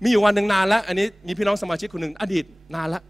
มีอยู่วันหนึ่งนานแล้ว อันนี้มีพี่น้องสมาชิกคนหนึ่งอดีตนานแล้ว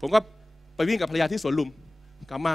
ผมก็ไปวิ่งกับภรรยาที่สวนลุม กลับมา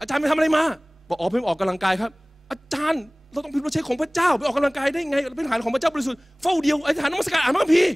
อาจารย์ไปทำอะไรมาบอกอ๋อไปออกกำลังกายครับ อาจารย์เราต้องเป็นผู้ใช้ของพระเจ้า ไปออกกำลังกายได้ไงเราเป็นหารของพระเจ้าบริสุทธิ์เฝ้าเดียวไอาจารนมัสการอ่านพระคัมภีร์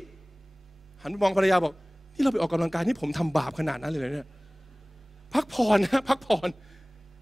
หันไปมองภรรยาบอกที่เราไปออกกำลังกายนี่ผมทำบาปขนาดนั้นเลยเนี่ยพักผ่อนนะพักผ่อน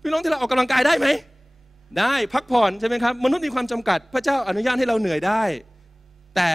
พี่น้องที่เราออกกำลังกายได้ไหมได้พักผ่อนใช่ไหมครับมนุษย์มีความจำกัด พระเจ้าอนุญาตให้เราเหนื่อยได้ แต่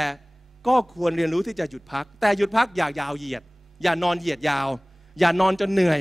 ก็ควรเรียนรู้ที่จะหยุดพัก แต่หยุดพักอย่ายาวเหยียด อย่านอนเหยียดยาว อย่านอนจนเหนื่อย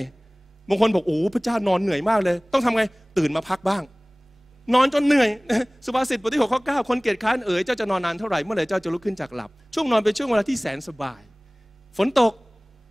บางคนบอกโอ้พระเจ้านอนเหนื่อยมากเลย ต้องทำไงตื่นมาพักบ้าง นอนจนเหนื่อย สุภาษิตบทที่หกข้อเก้าคนเกียจค้านเอ๋ยเจ้าจะนอนนานเท่าไหร่เมื่อไหร่เจ้าจะลุกขึ้นจากหลับ ช่วงนอนเป็นช่วงเวลาที่แสนสบาย ฝนตก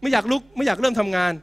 ไม่อยากลุกไม่อยากเริ่มทำงาน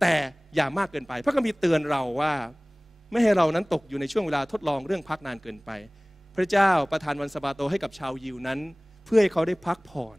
แต่อย่ามากเกินไป พระคัมภีร์เตือนเราว่าไม่ให้เรานั้นตกอยู่ในช่วงเวลาทดลองเรื่องพักนานเกินไป พระเจ้าประทานวันสบาโตให้กับชาวยิวนั้น เพื่อให้เขาได้พักผ่อน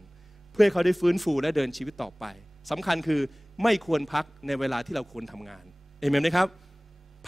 เพื่อให้เขาได้ฟื้นฟูและเดินชีวิตต่อไปสำคัญคือไม่ควรพักในเวลาที่เราควรทำงานเอเมนไหมครับ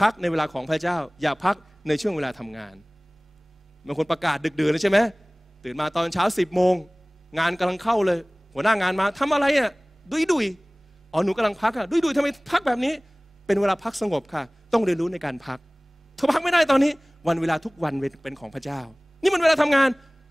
พักในเวลาของพระเจ้า อย่าพักในช่วงเวลาทำงานบางคนประกาศดึกดื่นใช่ไหมตื่นมาตอนเช้าสิบโมง งานกำลังเข้าเลย หัวหน้างานมาทำอะไรอะดุยดุยอ๋อหนูกำลังพักอะดุยดุยทำไมพักแบบนี้ เป็นเวลาพักสงบค่ะ ต้องเรียนรู้ในการพักเธอพักไม่ได้ตอนนี้ วันเวลาทุกวันเป็นของพระเจ้า นี่มันเวลาทำงาน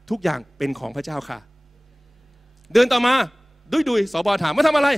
ทุกอย่างเป็นของพระเจ้าค่ะ เดินต่อมาดุยดุยสบอถามมาทำอะไร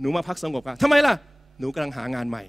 หนูมาพักสงบค่ะทำไมล่ะ หนูกำลังหางานใหม่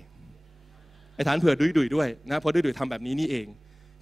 ไอ้ฐานเผื่อดุยดุยด้วยนะเพราะดุยดุยทำแบบนี้นี่เอง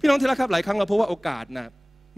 พี่น้องที่รักครับหลายครั้งเราพบว่าโอกาสนะ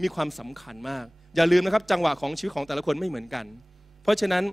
มีความสำคัญมาก อย่าลืมนะครับจังหวะของชีวิตของแต่ละคนไม่เหมือนกัน เพราะฉะนั้น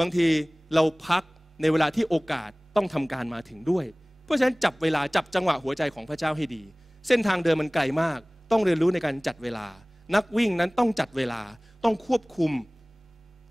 บางทีเราพักในเวลาที่โอกาสต้องทำการมาถึงด้วย เพราะฉะนั้นจับเวลาจับจังหวะหัวใจของพระเจ้าให้ดี เส้นทางเดินมันไกลมาก ต้องเรียนรู้ในการจัดเวลา นักวิ่งนั้นต้องจัดเวลาต้องควบคุม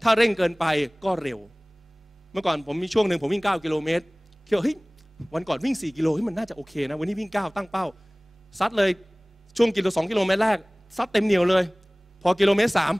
ถ้าเร่งเกินไปก็เร็ว เมื่อก่อนผมมีช่วงหนึ่งผมวิ่ง 9 กิโลเมตรคิดว่าเฮ้ยวันก่อนวิ่ง 4 กิโลเฮ้ยมันน่าจะโอเคนะ วันนี้วิ่ง 9 ตั้งเป้า ซัดเลยช่วงกิโลสองกิโลเมตรแรก ซัดเต็มเหนียวเลย พอกิโลเมตรสาม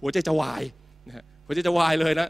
หัวใจจะวายนะหัวใจจะวายเลยนะ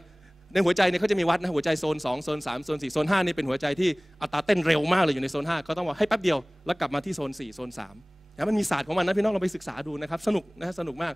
ในหัวใจเนี่ยเขาจะมีวัดนะหัวใจโซน2โซน3โซน4โซน5นี่เป็นหัวใจที่อัตราเต้นเร็วมากเลยอยู่ในโซน5ก็ต้องว่าให้แป๊บเดียวแล้วกลับมาที่โซน4โซน3 นะมันมีศาสตร์ของมันนะพี่น้องเราไปศึกษาดูนะครับ สนุกนะสนุกมาก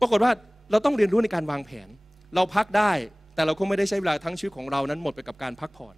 ปรากฏว่าเราต้องเรียนรู้ในการวางแผน เราพักได้ แต่เราคงไม่ได้ใช้เวลาทั้งชีวิตของเรานั้นหมดไปกับการพักผ่อน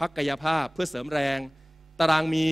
พักกายภาพเพื่อเสริมแรง ตารางมี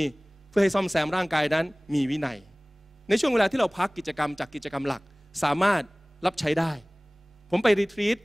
เพื่อให้ซ่อมแซมร่างกายนั้น มีวินัย ในช่วงเวลาที่เราพักกิจกรรมจากกิจกรรมหลักสามารถรับใช้ได้ ผมไปรีทรีต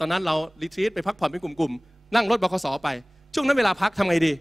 ตอนนั้นเรารีทรีตไปพักผ่อนเป็นกลุ่มๆนั่งรถบขสไป ช่วงนั้นเวลาพักทำไงดี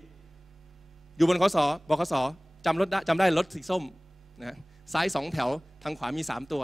อยู่บนขสบขสจำรถจำได้รถสีส้ม นะซ้ายสองแถวทางขวามีสามตัว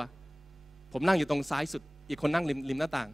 ผมนั่งอยู่ตรงซ้ายสุด อีกคนนั่งริมริมหน้าต่าง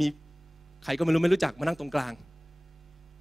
มีใครก็ไม่รู้ไม่รู้จักมานั่งตรงกลาง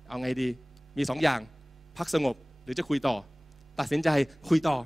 เอาไงดีมีสองอย่าง พักสงบหรือจะคุยต่อ ตัดสินใจคุยต่อ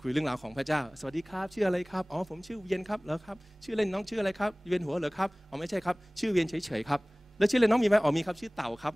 คุยเรื่องราวของพระเจ้า สวัสดีครับ ชื่ออะไรครับอ๋อผมชื่อเวียนครับเหรอครับชื่อเล่นน้องชื่ออะไรครับเวียนหัวเหรอครับอ๋อไม่ใช่ครับ ชื่อเวียนเฉยๆครับแล้วชื่อเล่นน้องมีไหมอ๋อมีครับ ชื่อเต่าครับ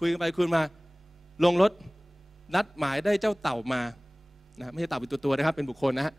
คุยกันไปคุยมาลงรถนัดหมายได้เจ้าเต่ามา นะไม่ใช่เต่าเป็นตัวๆนะครับ เป็นบุคคลนะฮะ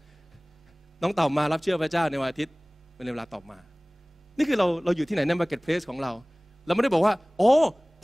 น้องเต่ามารับเชื่อพระเจ้าในวันอาทิตย์เป็นเวลาต่อมา นี่คือเราเราอยู่ที่ไหนใน marketplace ของเรา เราไม่ได้บอกว่าโอ้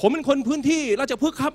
ผมเป็นคนพื้นที่ราชพฤกษ์ครับ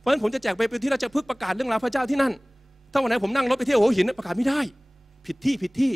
เพราะฉะนั้นผมจะแจกไปเป็นที่ราชพฤกษ์ประกาศเรื่องราวพระเจ้าที่นั่น ถ้าวันไหนผมนั่งรถไปเที่ยวหัวหินประกาศไม่ได้ ผิดที่ผิดที่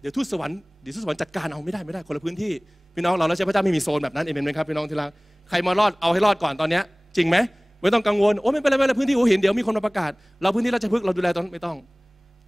เดี๋ยวทูตสวรรค์เดี๋ยวทูตสวรรค์จัดการเอาไม่ได้ไม่ได้คนละพื้นที่พี่น้องเราแล้วใช่พระเจ้าไม่มีโซนแบบนั้นเอเมนไหมครับพี่น้องที่รักใครมารอดเอาให้รอดก่อนตอนเนี้ยจริงไหม ไม่ต้องกังวลโอ้ไม่เป็นไรไม่เป็นไรพื้นที่หัวหินเดี๋ยวมีคนมาประกาศ เราพื้นที่ราชพฤกษ์เราดูแลตอนไม่ต้อง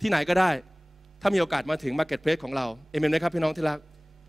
ที่ไหนก็ได้ ถ้ามีโอกาสมาถึง marketplace ของเราเอเมนไหมครับพี่น้องที่รัก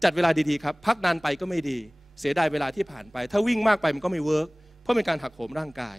จัดเวลาดีๆครับ พักนานไปก็ไม่ดี เสียดายเวลาที่ผ่านไป ถ้าวิ่งมากไปมันก็ไม่ work เพราะเป็นการหักโหมร่างกาย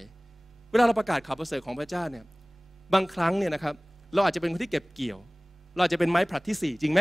เวลาเราประกาศข่าวประเสริฐของพระเจ้าเนี่ยบางครั้งเนี่ยนะครับเราอาจจะเป็นคนที่เก็บเกี่ยว เราอาจจะเป็นไม้ผลัดที่สี่จริงไหม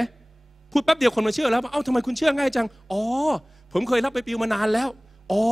พูดแป๊บเดียวคนมาเชื่อแล้วว่าเอ้าทำไมคุณเชื่อง่ายจัง อ๋อ ผมเคยรับใบปลิวมานานแล้ว อ๋อ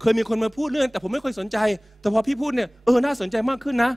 เคยมีคนมาพูดเรื่อง แต่ผมไม่ค่อยสนใจ แต่พอพี่พูดเนี่ยเออน่าสนใจมากขึ้นนะ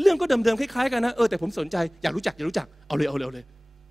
เรื่องก็เดิมๆคล้ายๆกันนะเออแต่ผมสนใจอยากรู้จักอยากรู้จักเอาเลยเอาเลยเอาเลย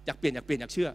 อยากเปลี่ยนอยากเปลี่ยนอยากเชื่อ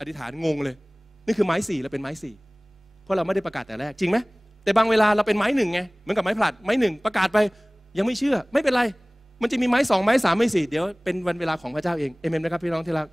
อธิษฐานงงเลย นี่คือไม้สี่เราเป็นไม้สี่เพราะเราไม่ได้ประกาศแต่แรกจริงไหมแต่บางเวลาเราเป็นไม้หนึ่งไงเหมือนกับไม้ผลัดไม้หนึ่งประกาศไปยังไม่เชื่อ ไม่เป็นไร มันจะมีไม้สองไม้สามไม้สี่เดี๋ยวเป็นวันเวลาของพระเจ้าเองเอเมนนะครับพี่น้องที่รัก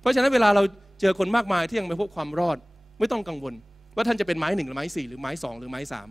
เพราะฉะนั้นเวลาเราเจอคนมากมายที่ยังไม่พบความรอด ไม่ต้องกังวล ว่าท่านจะเป็นไม้หนึ่งหรือไม้สี่หรือไม้สองหรือไม้สาม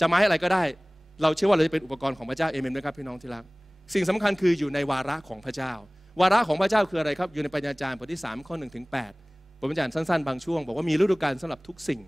จะไม้อะไรก็ได้ เราเชื่อว่าเราจะเป็นอุปกรณ์ของพระเจ้าเอเมนนะครับพี่น้องที่รัก สิ่งสำคัญคืออยู่ในวาระของพระเจ้า วาระของพระเจ้าคืออะไรครับ อยู่ในปัญญาจารย์บทที่3ข้อ1ถึง8ผมจะอ่านสั้นๆบางช่วง บอกว่ามีฤดูกาลสำหรับทุกสิ่ง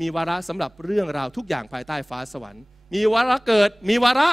มีวาระสำหรับเรื่องราวทุกอย่างภายใต้ฟ้าสวรรค์ มีวาระเกิด มีวาระ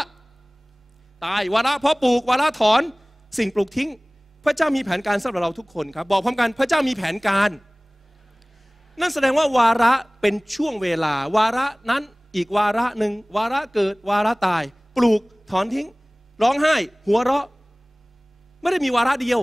ตายวาระเพาะปลูกวาระถอนสิ่งปลูกทิ้ง พระเจ้ามีแผนการสำหรับเราทุกคนครับ บอกพร้อมกันพระเจ้ามีแผนการ นั่นแสดงว่าวาระเป็นช่วงเวลา วาระนั้นอีกวาระหนึ่งวาระเกิดวาระตาย ปลูกถอนทิ้ง ร้องไห้ หัวเราะ ไม่ได้มีวาระเดียว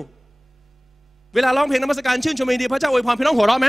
เวลาร้องเพลงนมัสการชื่นชมยินดีพระเจ้าอวยพรพี่น้องหัวเราะไหม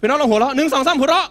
พี่น้องลองหัวเราะหนึ่งสองสามหัวเราะ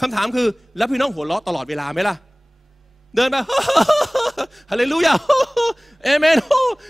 คำถามคือ แล้วพี่น้องหัวเราะตลอดเวลาไหมล่ะ เดินไปฮาเลลูยาเอเมน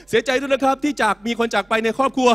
เสียใจด้วยนะครับที่จากมีคนจากไปในครอบครัว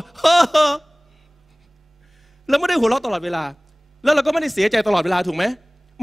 แล้วไม่ได้หัวเราะตลอดเวลา แล้วเราก็ไม่ได้เสียใจตลอดเวลาถูกไหม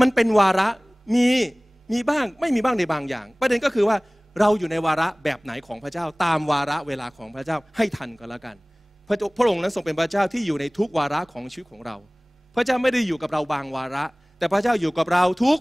มันเป็นวาระมีมีบ้างไม่มีบ้างในบางอย่าง ประเด็นก็คือว่าเราอยู่ในวาระแบบไหนของพระเจ้า ตามวาระเวลาของพระเจ้าให้ทันก็แล้วกัน พระพระองค์นั้นทรงเป็นพระเจ้าที่อยู่ในทุกวาระของชีวิตของเรา พระเจ้าไม่ได้อยู่กับเราบางวาระ แต่พระเจ้าอยู่กับเราทุก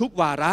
ทุกวาระ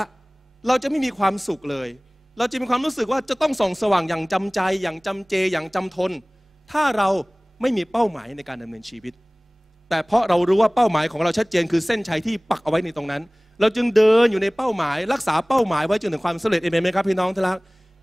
เราจะไม่มีความสุขเลย เราจะมีความรู้สึกว่าจะต้องส่องสว่างอย่างจำใจอย่างจำเจอย่างจำทน ถ้าเราไม่มีเป้าหมายในการดำเนินชีวิต แต่เพราะเรารู้ว่าเป้าหมายของเราชัดเจนคือเส้นชัยที่ปักเอาไว้ในตรงนั้น เราจึงเดินอยู่ในเป้าหมาย รักษาเป้าหมายไว้จนถึงความสำเร็จเอเมนไหมครับพี่น้องที่รัก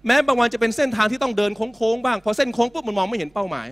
แม้บางวันจะเป็นเส้นทางที่ต้องเดินโค้งๆบ้างพอเส้นโค้งปุ๊บมันมองไม่เห็นเป้าหมาย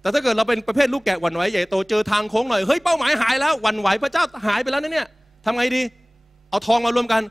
แต่ถ้าเกิดเราเป็นประเภทลูกแกะหวันไหวใหญ่โตเจอทางโค้งหน่อยเฮ้ยเป้าหมายหายแล้ววันไหวพระเจ้าหายไปแล้วนะเนี่ยทำไงดี เอาทองมารวมกัน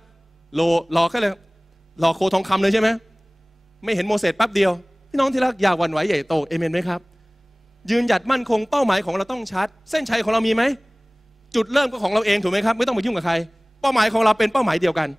โลรอแค่เลยรอโคทองคำเลยใช่ไหมไม่เห็นโมเสสแป๊บเดียว พี่น้องที่รักอย่าหวันไหวใหญ่โตเอเมนไหมครับ ยืนหยัดมั่นคงเป้าหมายของเราต้องชัด เส้นชัยของเรามีไหมจุดเริ่มก็ของเราเองถูกไหมครับ ไม่ต้องมายุ่งกับใคร เป้าหมายของเราเป็นเป้าหมายเดียวกัน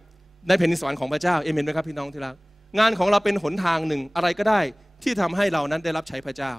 ในแผ่นดินสวรรค์ของพระเจ้าเอเมนไหมครับพี่น้องที่รักงานของเราเป็นหนทางหนึ่งอะไรก็ได้ที่ทำให้เรานั้นได้รับใช้พระเจ้า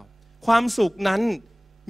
ความสุขนั้น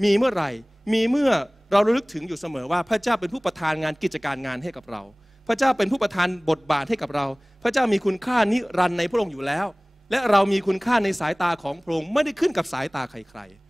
มีเมื่อไหร่ มีเมื่อเราระลึกถึงอยู่เสมอว่าพระเจ้าเป็นผู้ประทานงานกิจการงานให้กับเรา พระเจ้าเป็นผู้ประทานบทบาทให้กับเรา พระเจ้ามีคุณค่านิรันดร์ในพระองค์อยู่แล้ว และเรามีคุณค่าในสายตาของพระองค์ไม่ได้ขึ้นกับสายตาใครๆ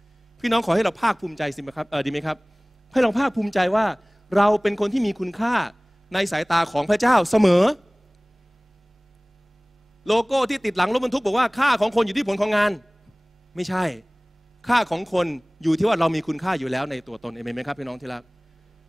พี่น้องขอให้เราภาคภูมิใจสิครับเออดีไหมครับ ให้เราภาคภูมิใจว่าเราเป็นคนที่มีคุณค่าในสายตาของพระเจ้าเสมอ โลโก้ที่ติดหลังรถบรรทุกบอกว่าค่าของคนอยู่ที่ผลของงาน ไม่ใช่ ค่าของคนอยู่ที่ว่าเรามีคุณค่าอยู่แล้วในตัวตนเอเมนไหมครับพี่น้องที่รัก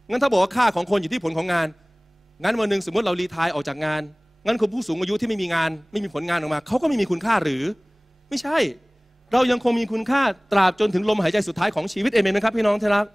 งั้นถ้าบอกว่าค่าของคนอยู่ที่ผลของงาน งั้นวันหนึ่งสมมติเรารีทายออกจากงานงั้นคนผู้สูงอายุที่ไม่มีงาน ไม่มีผลงานออกมาเขาก็ไม่มีคุณค่าหรือ ไม่ใช่ เรายังคงมีคุณค่าตราบจนถึงลมหายใจสุดท้ายของชีวิตเอเมนไหมครับพี่น้องที่รัก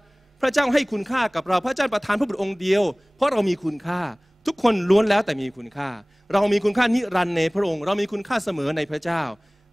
พระเจ้าให้คุณค่ากับเราพระเจ้าประทานพระบุตรองค์เดียว เพราะเรามีคุณค่า ทุกคนล้วนแล้วแต่มีคุณค่า เรามีคุณค่านิรันดร์ในพระองค์ เรามีคุณค่าเสมอในพระเจ้า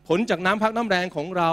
ผลจากน้ำพักน้ำแรงของเรา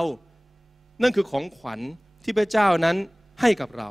นั่นคือของขวัญที่พระเจ้านั้นให้กับเรา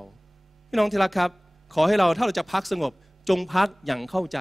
พี่น้องที่รักครับ ขอให้เราถ้าเราจะพักสงบ จงพักอย่างเข้าใจ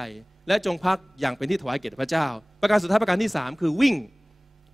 และจงพักอย่างเป็นที่ถวายเกียรติพระเจ้า ประการสุดท้ายประการที่ 3 คือวิ่ง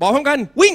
บอกพร้อมกันวิ่ง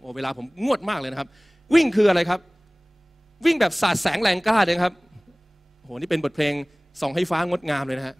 โอ้เวลาผมงวดมากเลยนะครับ วิ่งคืออะไรครับ วิ่งแบบสาดแสงแรงกล้าเลยครับโหนี่เป็นบทเพลงส่องให้ฟ้างดงามเลยนะฮะ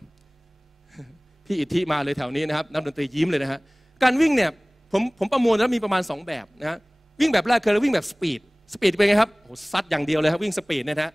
พี่อิทธิมาเลยแถวนี้นะครับนักดนตรียิ้มเลยนะฮะการวิ่งเนี่ยผมผมประมวลแล้วมีประมาณ 2 แบบนะฮะวิ่งแบบแรกคือวิ่งแบบ speed speed เป็นไงครับโหซัดอย่างเดียวเลยครับวิ่ง speed เนี่ยนะ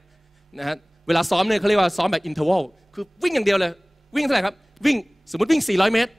นะฮะเวลาซ้อมเนี่ยเขาเรียกว่าซ้อมแบบ interval คือวิ่งอย่างเดียวเลย วิ่งเท่าไหร่ครับ วิ่งสมมติวิ่ง 400 เมตร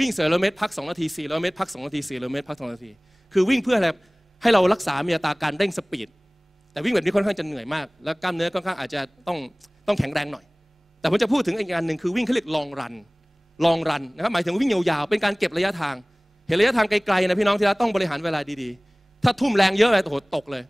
วิ่ง400เมตรพัก 2 นาที 400 เมตรพัก 2 นาที 400 เมตรพัก 2 นาที คือวิ่งเพื่ออะไรให้เรารักษามีอัตราการเร่ง speed แต่วิ่งแบบนี้ค่อนข้างจะเหนื่อยมาก แล้วกล้ามเนื้อค่อนข้างอาจจะต้องต้องแข็งแรงหน่อย แต่ผมจะพูดถึงอีกอันหนึ่งคือวิ่งเขาเรียกลองรันลองรันนะครับหมายถึงวิ่งยาวๆเป็นการเก็บระยะทาง เห็นระยะทางไกลๆนะพี่น้องที่เราต้องบริหารเวลาดีๆ ถ้าทุ่มแรงเยอะไปโอ้โหตกเลย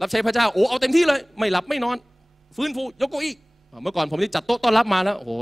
รับใช้พระเจ้าโอ้เอาเต็มที่เลย ไม่หลับไม่นอน ฟื้นฟูยกเก้าอี้เมื่อก่อนผมที่จัดโต๊ะต้อนรับมาแล้วโอ้โห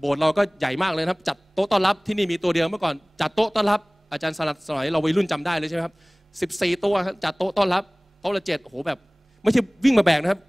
โบสถ์เราก็ใหญ่มากเลยครับจัดโต๊ะต้อนรับที่นี่มีตัวเดียวเมื่อก่อนจัดโต๊ะต้อนรับ อาจารย์สลัดสมัยเราวัยรุ่นจำได้เลยใช่ไหมครับสิบสี่ตัวจัดโต๊ะต้อนรับโต๊ะละเจ็ดโอ้โหแบบ ไม่ใช่วิ่งมาแบกนะครับ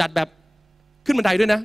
จัดแบบขึ้นบันไดด้วยนะ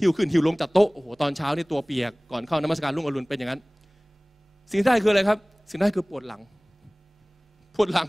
หิวขึ้นหิวลงจัดโต๊ะโอ้โหตอนเช้านี่ตัวเปียกก่อนเข้านมัสการรุ่งอรุณเป็นอย่างนั้น สิ่งที่ได้คืออะไรครับ สิ่งที่ได้คือปวดหลัง ปวดหลัง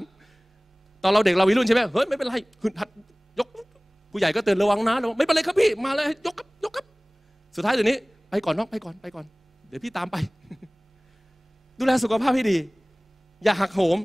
ตอนเราเด็กเราวัยรุ่นใช่ไหมเฮ้ยไม่เป็นไรขึ้นหัดยกผู้ใหญ่ก็เตือนระวังนะระวังไม่เป็นไรครับพี่มาเลยยกครับยกครับ สุดท้ายเดี๋ยวนี้ไปก่อนน้องไปก่อนไปก่อน เดี๋ยวพี่ตามไป ดูแลสุขภาพให้ดี อย่าหักโหม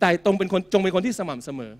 แต่ตรงเป็นคนจงเป็นคนที่สม่ำเสมอ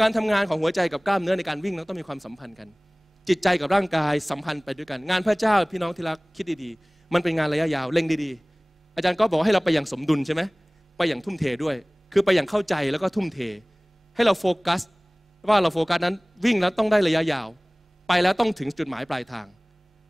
การทำงานของหัวใจกับกล้ามเนื้อในการวิ่งนั้นต้องมีความสัมพันธ์กัน จิตใจกับร่างกายสัมพันธ์ไปด้วยกัน งานพระเจ้าพี่น้องที่รักคิดดีๆ มันเป็นงานระยะยาวเล็งดีๆ อาจารย์ก็บอกให้เราไปอย่างสมดุลใช่ไหมไปอย่างทุ่มเทด้วย คือไปอย่างเข้าใจแล้วก็ทุ่มเท ให้เราโฟกัส ว่าเราโฟกัสนั้นวิ่งแล้วต้องได้ระยะยาว ไปแล้วต้องถึงจุดหมายปลายทาง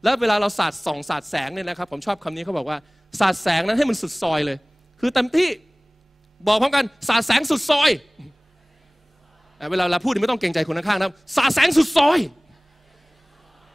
แล้วเวลาเราสาดส่องสาดแสงเนี่ยนะครับ ผมชอบคำนี้เขาบอกว่า สาดแสงนั้นให้มันสุดซอยเลย คือเต็มที่บอกพร้อมกันสาดแสงสุดซอยเวลาเราพูดไม่ต้องเกรงใจคนข้างๆนะสาดแสงสุดซอย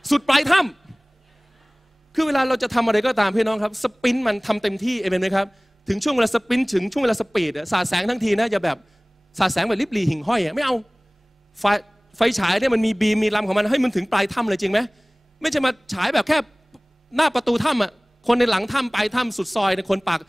สุดปลายถ้ำคือเวลาเราจะทำอะไรก็ตามพี่น้องครับ สปินมันทำเต็มที่เอเมนไหมครับถึงช่วงเวลาสปินถึงช่วงเวลาสปีดสาดแสงทั้งทีนะอย่าแบบสาดแสงแบบลิบลีหิ่งห้อยอะไม่เอาไฟไฟฉายเนี่ยมันมีบีมมีลำของมันให้มันถึงปลายถ้ำเลยจริงไหมไม่ใช่มาฉายแบบแค่หน้าประตูถ้ำอะ คนในหลังถ้ำปลายถ้ำสุดซอยในคนปาก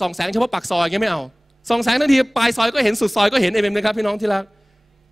ส่องแสงเฉพาะปากซอยอย่างเงี้ยไม่เอาส่องแสงทั้งทีปลายซอยก็เห็นสุดซอยก็เห็นเอเมนนะครับพี่น้องที่รัก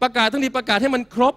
ประกาศทั้งทีประกาศให้มันครบ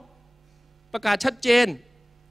ประกาศชัดเจน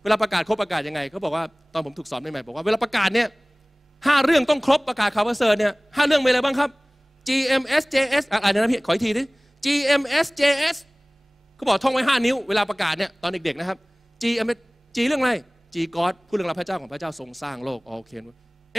เวลาประกาศครบประกาศยังไงเขาบอกว่าตอนผมถูกสอนใหม่ๆบอกว่าเวลาประกาศเนี่ยห้าเรื่องต้องครบประกาศข่าวประเสริฐเนี่ยห้าเรื่องมีอะไรบ้างครับ GMS JS อะอ่านนะพี่ขออีกทีดิ GMS JS เขาบอกท่องไว้ 5 นิ้วเวลาประกาศเนี่ยตอนเด็กๆนะครับ GMS G เรื่องอะไร G God พูดเรื่องรับพระเจ้าของพระเจ้าทรงสร้างโลกโอ๋อโอเค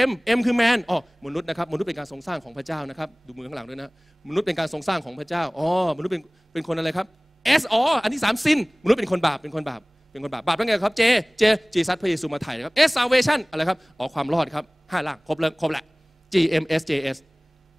M M คือ man อ๋อมนุษย์นะครับมนุษย์เป็นการทรงสร้างของพระเจ้านะครับดูมือข้างหลังด้วยนะมนุษย์เป็นการทรงสร้างของพระเจ้าอ๋อมนุษย์เป็นเป็นคนอะไรครับ S อ๋ออันที่สาม sin มนุษย์เป็นคนบาปเป็นคนบาปเป็นคนบาปบาปเป็นไงครับ J J จีซัสพระเยซูมาไถ่ครับ S salvation อะไรครับอ๋อความรอดครับห้าล่างครบแล้วครบแหละ G M S J S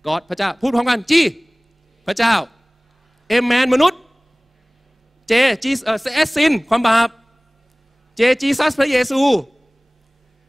God พระเจ้าพูดพร้อมกัน G พระเจ้า M man มนุษย์ J G เอ่อ S sin ความบาป J Jesus พระเยซู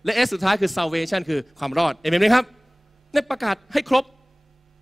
และ S สุดท้ายคือ salvation คือความรอดเอเมนไหมครับในประกาศให้ครบ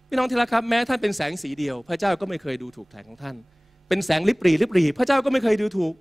พี่น้องที่รักครับแม้ท่านเป็นแสงสีเดียว พระเจ้าก็ไม่เคยดูถูกแสงของท่าน เป็นแสงริบหรี่ริบหรี่พระเจ้าก็ไม่เคยดูถูก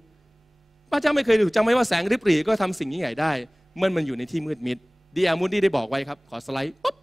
พระเจ้าไม่เคยดูถูกจำไว้ว่าแสงริบหรี่ก็ทำสิ่งยิ่งใหญ่ได้ เมื่อมันอยู่ในที่มืดมิดดีอามูดี้ได้บอกไว้ครับ ขอสไลด์ปุ๊บ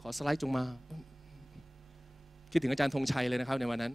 ขอสไลด์จงมา คิดถึงอาจารย์ธงชัยเลยนะครับในวันนั้น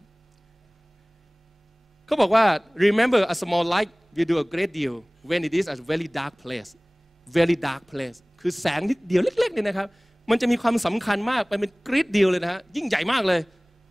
เขาบอกว่า remember a small light will do a great deal when it is a very dark place very dark place คือแสงนิดเดียวเล็กๆเนี่ยนะครับ มันจะมีความสำคัญมากไปเป็นกรีดเดียวเลยนะฮะยิ่งใหญ่มากเลย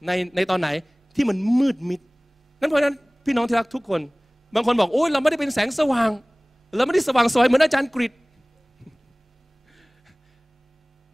ในในตอนไหนที่มันมืดมิดนั้นเพราะนั้นพี่น้องที่รักทุกคน บางคนบอกโอ้ยเราไม่ได้เป็นแสงสว่าง เราไม่ได้สว่างสวยเหมือนอาจารย์กริด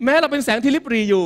แม้เราเป็นแสงที่ลิบรีอยู่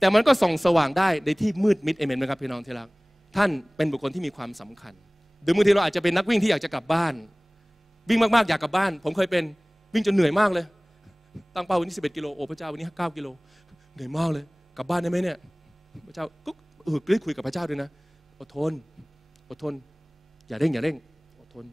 แต่มันก็ส่องสว่างได้ในที่มืดมิดเอเมนไหมครับพี่น้องที่รัก ท่านเป็นบุคคลที่มีความสำคัญ หรือบางทีเราอาจจะเป็นนักวิ่งที่อยากจะกลับบ้าน วิ่งมากๆอยากกลับบ้าน ผมเคยเป็นวิ่งจนเหนื่อยมากเลย ตั้งเป้าวันนี้ 11 กิโลโอ้พระเจ้าวันนี้ 9 กิโลเหนื่อยมากเลย กลับบ้านได้ไหมเนี่ยพระเจ้าก็เออได้คุยกับพระเจ้าด้วยนะอดทนอดทน อย่าเร่งอย่าเร่งอดทน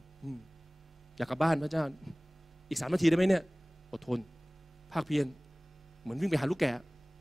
อยากกลับบ้านพระเจ้า อีกสามนาทีได้ไหมเนี่ยอดทน ภาคเพียรเหมือนวิ่งไปหาลูกแก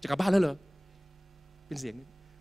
จะกลับบ้านแล้วเหรอเป็นเสียง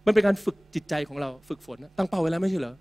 มันเป็นการฝึกจิตใจของเราฝึกฝนนะตั้งเป้าไว้แล้วไม่ใช่เหรอ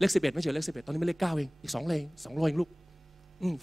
เลขสิบเอ็ดไม่ใช่เลขสิบเอ็ดตอนนี้ไม่เลขเก้าเองอีกสองเลงสองโลเองลูก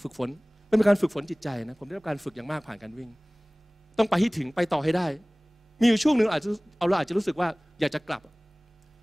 ฝึกฝนมันเป็นการฝึกฝนจิตใจนะผมได้รับการฝึกอย่างมากผ่านการวิ่ง ต้องไปให้ถึงไปต่อให้ได้ มีอยู่ช่วงหนึ่งอาจจะเอาเราอาจจะรู้สึกว่าอยากจะกลับ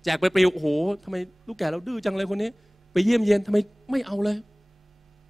แจกไปปลิวโอ้โหทำไมลูกแก่เราดื้อจังเลยคนนี้ ไปเยี่ยมเยียนทำไมไม่เอาเลย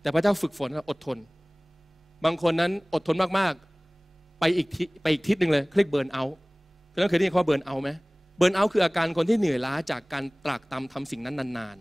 แต่พระเจ้าฝึกฝนครับอดทน บางคนนั้นอดทนมากๆ ไปอีกทิไปอีกทิศหนึ่งเลยเรียกเบิร์นเอาท์เพื่อนเคยได้ยินคำว่าเบิร์นเอาท์ไหม เบิร์นเอาท์คืออาการคนที่เหนื่อยล้าจากการตรากตำทำสิ่งนั้นนาน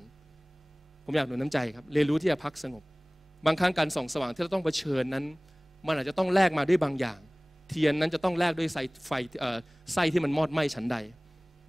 ๆ ผมอยากหนุนน้ำใจครับ เรียนรู้ที่จะพักสงบ บางครั้งการส่องสว่างที่เราต้องเผชิญนั้น มันอาจจะต้องแลกมาด้วยบางอย่าง เทียนนั้นจะต้องแลกด้วยไฟไฟไส้ที่มันมอดไหม้ฉันใด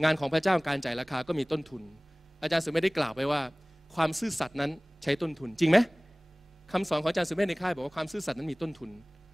งานของพระเจ้าการจ่ายราคาก็มีต้นทุน อาจารย์สุเมธได้กล่าวไปว่า ความซื่อสัตย์นั้นใช้ต้นทุนจริงไหมคำสอนของอาจารย์สุเมธในค่ายบอกว่าความซื่อสัตย์นั้นมีต้นทุน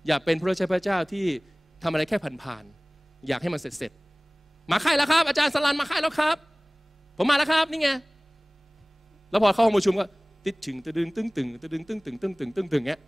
อย่าเป็นพระเจ้าพระเจ้าที่ทำอะไรแค่ผ่านๆอยากให้มันเสร็จเสร็จๆ มาค่ายแล้วครับ อาจารย์สลันมาค่ายแล้วครับ ผมมาแล้วครับนี่ไงแล้วพอเข้าห้องประชุมก็ติดถึงตะดึงตึ้งตึงตะดึงตึ้งตึงตึงตึงตึ้งตึงเงี้ย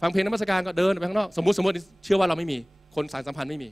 ฟังเพลงนมัสการก็เดินไปข้างนอกสมมติสมมติเชื่อว่าเราไม่มี คนสารสัมพันธ์ไม่มี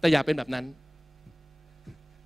แต่อย่าเป็นแบบนั้น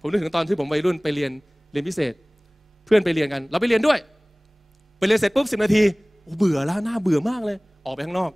ผมนึกถึงตอนที่ผมวัยรุ่นไปเรียนเรียนพิเศษ เพื่อนไปเรียนกัน เราไปเรียนด้วย ไปเรียนเสร็จปุ๊บสิบนาทีเบื่อแล้วหน้าเบื่อมากเลย ออกไปข้างนอก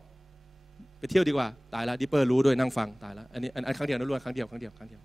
ไปเที่ยวดีกว่าตายแล้วดิเปอร์รู้ด้วยนั่งฟังตายแล้วอันนี้อันครั้งเดียวนะล้วนครั้งเดียวครั้งเดียวครั้งเดียว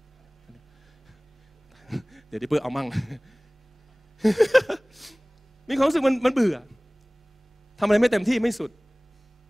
เดี๋ยวดิปเปอร์เอามั่ง มีความรู้สึกมันมันเบื่อทำอะไรไม่เต็มที่ไม่สุด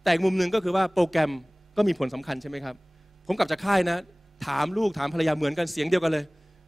แต่มุมหนึ่งก็คือว่าโปรแกรมก็มีผลสำคัญใช่ไหมครับ ผมกลับจากค่ายนะ ถามลูกถามภรรยาเหมือนกันเสียงเดียวกันเลย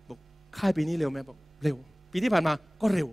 บอกค่ายปีนี้เร็วไหมบอกเร็ว ปีที่ผ่านมาก็เร็ว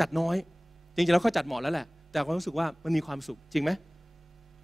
จัดน้อย จริงๆแล้วเขาจัดเหมาะแล้วแหละ แต่ความรู้สึกว่ามันมีความสุขจริงไหม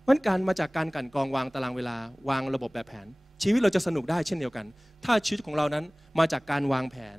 มันการมาจากการกลั่นกรองวางตารางเวลา วางระบบแบบแผน ชีวิตเราจะสนุกได้เช่นเดียวกัน ถ้าชีวิตของเรานั้นมาจากการวางแผน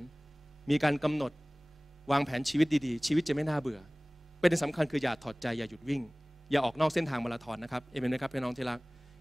มีการกำหนดวางแผนชีวิตดีๆ ชีวิตจะไม่น่าเบื่อ เป็นที่สำคัญคืออย่าถอดใจอย่าหยุดวิ่ง อย่าออกนอกเส้นทางมาราธอนนะครับเอเมนไหมครับพี่น้องที่รัก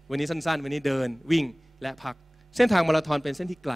วันนี้สั้นๆ วันนี้เดินวิ่งและพัก เส้นทางมาราธอนเป็นเส้นที่ไกล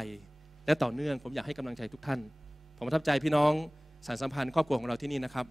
และต่อเนื่องผมอยากให้กำลังใจทุกท่าน ผมประทับใจพี่น้องสารสัมพันธ์ครอบครัวของเราที่นี่นะครับ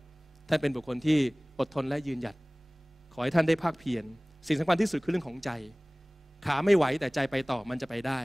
ท่านเป็นบุคคลที่อดทนและยืนหยัด ขอให้ท่านได้ภาคเพียรสิ่งสำคัญที่สุดคือเรื่องของใจ ขาไม่ไหวแต่ใจไปต่อมันจะไปได้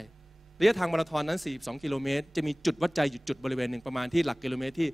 ระยะทางมาราธอนนั้น 42 กิโลเมตร จะมีจุดวัดใจอยู่จุดบริเวณหนึ่งประมาณที่หลักกิโลเมตรที่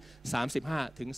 35 ถึง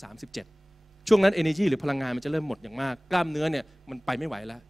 37 ช่วงนั้น energy หรือพลังงานมันจะเริ่มหมดอย่างมาก กล้ามเนื้อเนี่ยมันไปไม่ไหวแล้ว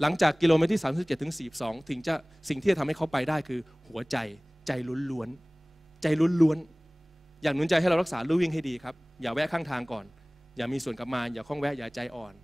หลังจากกิโลเมตรที่ 37 ถึง 42 ถึงจะสิ่งที่จะทำให้เขาไปได้คือหัวใจใจล้วนๆ ใจล้วนๆ อย่างหนุนใจให้เรารักษาลู่วิ่งให้ดีครับ อย่าแวะข้างทางก่อน อย่ามีส่วนกับมารอย่าข้องแวะอย่าใจอ่อน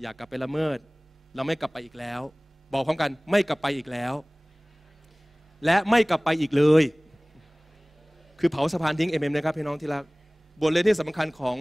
อย่ากลับไปละเมิด เราไม่กลับไปอีกแล้ว บอกพร้อมกันไม่กลับไปอีกแล้ว และไม่กลับไปอีกเลย คือเผาสะพานทิ้งเอ็มเอ็มนะครับพี่น้องที่รักบทเรียนที่สำคัญของ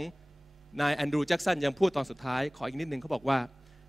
นายแอนดรูว์แจ็กสันยังพูดตอนสุดท้าย ขออีกนิดนึงเขาบอกว่า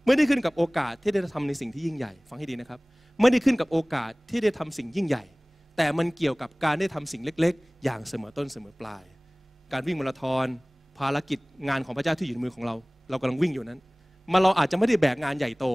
เมื่อได้ขึ้นกับโอกาสที่ได้ทำในสิ่งที่ยิ่งใหญ่ ฟังให้ดีนะครับ ไม่ได้ขึ้นกับโอกาสที่ได้ทำสิ่งยิ่งใหญ่ แต่มันเกี่ยวกับการได้ทำสิ่งเล็ก ๆ อย่างเสมอต้นเสมอปลาย การวิ่งมาราธอนภารกิจงานของพระเจ้าที่อยู่ในมือของเรา เรากำลังวิ่งอยู่นั้นมันเราอาจจะไม่ได้แบกงานใหญ่โต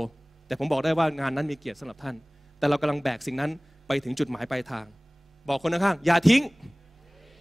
แต่ผมบอกได้ว่างานนั้นมีเกียรติสำหรับท่าน แต่เรากำลังแบกสิ่งนั้นไปถึงจุดหมายปลายทาง บอกคนข้างๆอย่าทิ้ง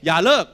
อย่าเลิก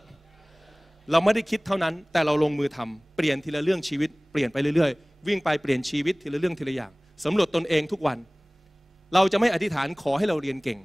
เราไม่ได้คิดเท่านั้น แต่เราลงมือทำเปลี่ยนทีละเรื่องชีวิตเปลี่ยนไปเรื่อยๆ วิ่งไปเปลี่ยนชีวิตทีละเรื่องทีละอย่างสำรวจตนเองทุกวัน เราจะไม่อธิษฐานขอให้เราเรียนเก่ง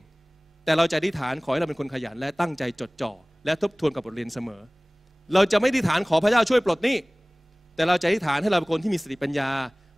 แต่เราจะอธิษฐานขอให้เราเป็นคนขยันและตั้งใจจดจ่อและทบทวนกับบทเรียนเสมอ เราจะไม่อธิษฐานขอพระเจ้าช่วยปลดหนี้แต่เราจะอธิษฐานให้เราเป็นคนที่มีสติปัญญา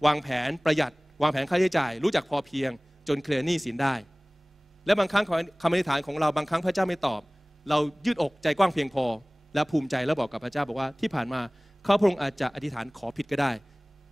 วางแผนประหยัด วางแผนค่าใช้จ่าย รู้จักพอเพียง จนเคลียร์หนี้สินได้ และบางครั้งคำอธิษฐานของเราบางครั้งพระเจ้าไม่ตอบ เรายืดอกใจกว้างเพียงพอ และภูมิใจแล้วบอกกับพระเจ้าบอกว่าที่ผ่านมาข้าพระองค์อาจจะอธิษฐานขอผิดก็ได้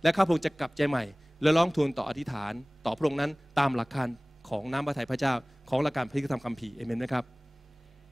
และข้าพระองค์จะกลับใจใหม่ และร้องทูลต่ออธิษฐาน ต่อพระองค์นั้นตามหลักการของน้ำพระทัยพระเจ้า ของหลักการพระคิดธรรมคัมภีร์เอเมนนะครับ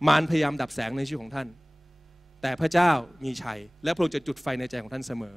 มารพยายามดับแสงในชีวิตของท่าน แต่พระเจ้ามีชัย และพระองค์จะจุดไฟในใจของท่านเสมอ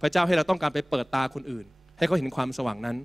พระเจ้าให้เราต้องการไปเปิดตาคนอื่น ให้เขาเห็นความสว่างนั้น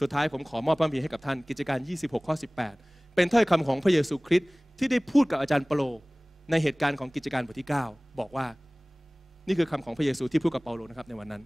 สุดท้ายผมขอมอบพระบีให้กับท่านกิจการ 26 ข้อ 18 เป็นถ้อยคำของพระเยซูคริสต์ที่ได้พูดกับอาจารย์เปโลในเหตุการณ์ของกิจการบทที่ 9 บอกว่า นี่คือคำของพระเยซูที่พูดกับเปาโลนะครับในวันนั้น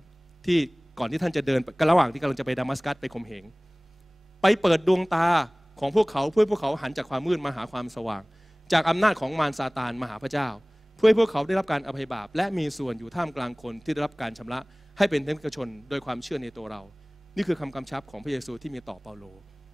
ที่ก่อนที่ท่านจะเดินระหว่างที่กำลังจะไปดามัสกัสไปข่มเหงไปเปิดดวงตาของพวกเขาเพื่อพวกเขาหันจากความมืดมาหาความสว่าง จากอำนาจของมารซาตานมาหาพระเจ้า เพื่อให้พวกเขาได้รับการอภัยบาป และมีส่วนอยู่ท่ามกลางคนที่ได้รับการชำระ ให้เป็นธรรมิกชนโดยความเชื่อในตัวเรา นี่คือคำกำชับของพระเยซูที่มีต่อเปาโล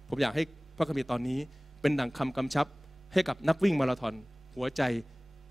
ผมอยากให้พระคัมภีร์ตอนนี้เป็นดังคำกำชับให้กับนักวิ่งมาราธอนหัวใจ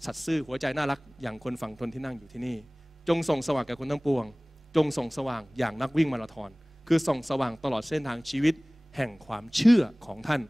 สัตย์ซื่อหัวใจน่ารักอย่างคนฝั่งธนที่นั่งอยู่ที่นี่ จงส่งสว่างแก่คนทั้งปวง จงส่งสว่างอย่างนักวิ่งมาราธอนคือส่องสว่างตลอดเส้นทางชีวิตแห่งความเชื่อของท่าน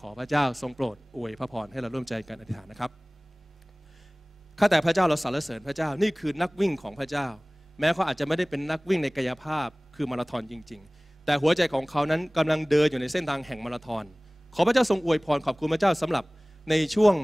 ขอพระเจ้าทรงโปรดอวยพระพรให้เราร่วมใจกันอธิษฐานนะครับข้าแต่พระเจ้าเราสรรเสริญพระเจ้านี่คือนักวิ่งของพระเจ้า แม้เขาอาจจะไม่ได้เป็นนักวิ่งในกายภาพคือมาราธอนจริง ๆ แต่หัวใจของเขานั้นกำลังเดินอยู่ในเส้นทางแห่งมาราธอนขอพระเจ้าทรงอวยพรขอบคุณพระเจ้าสำหรับในช่วง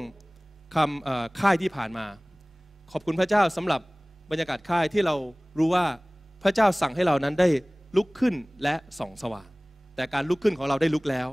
คำค่ายที่ผ่านมา ขอบคุณพระเจ้าสำหรับบรรยากาศค่ายที่เรารู้ว่าพระเจ้าสั่งให้เรานั้นได้ลุกขึ้นและส่องสว่าง แต่การลุกขึ้นของเราได้ลุกแล้ว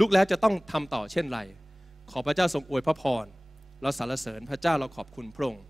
ลุกแล้วจะต้องทำต่อเช่นไร ขอพระเจ้าทรงอวยพระพร เราสรรเสริญพระเจ้าเราขอบคุณพระองค์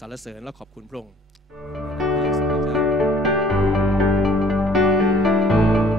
สรรเสริญและขอบคุณพระองค์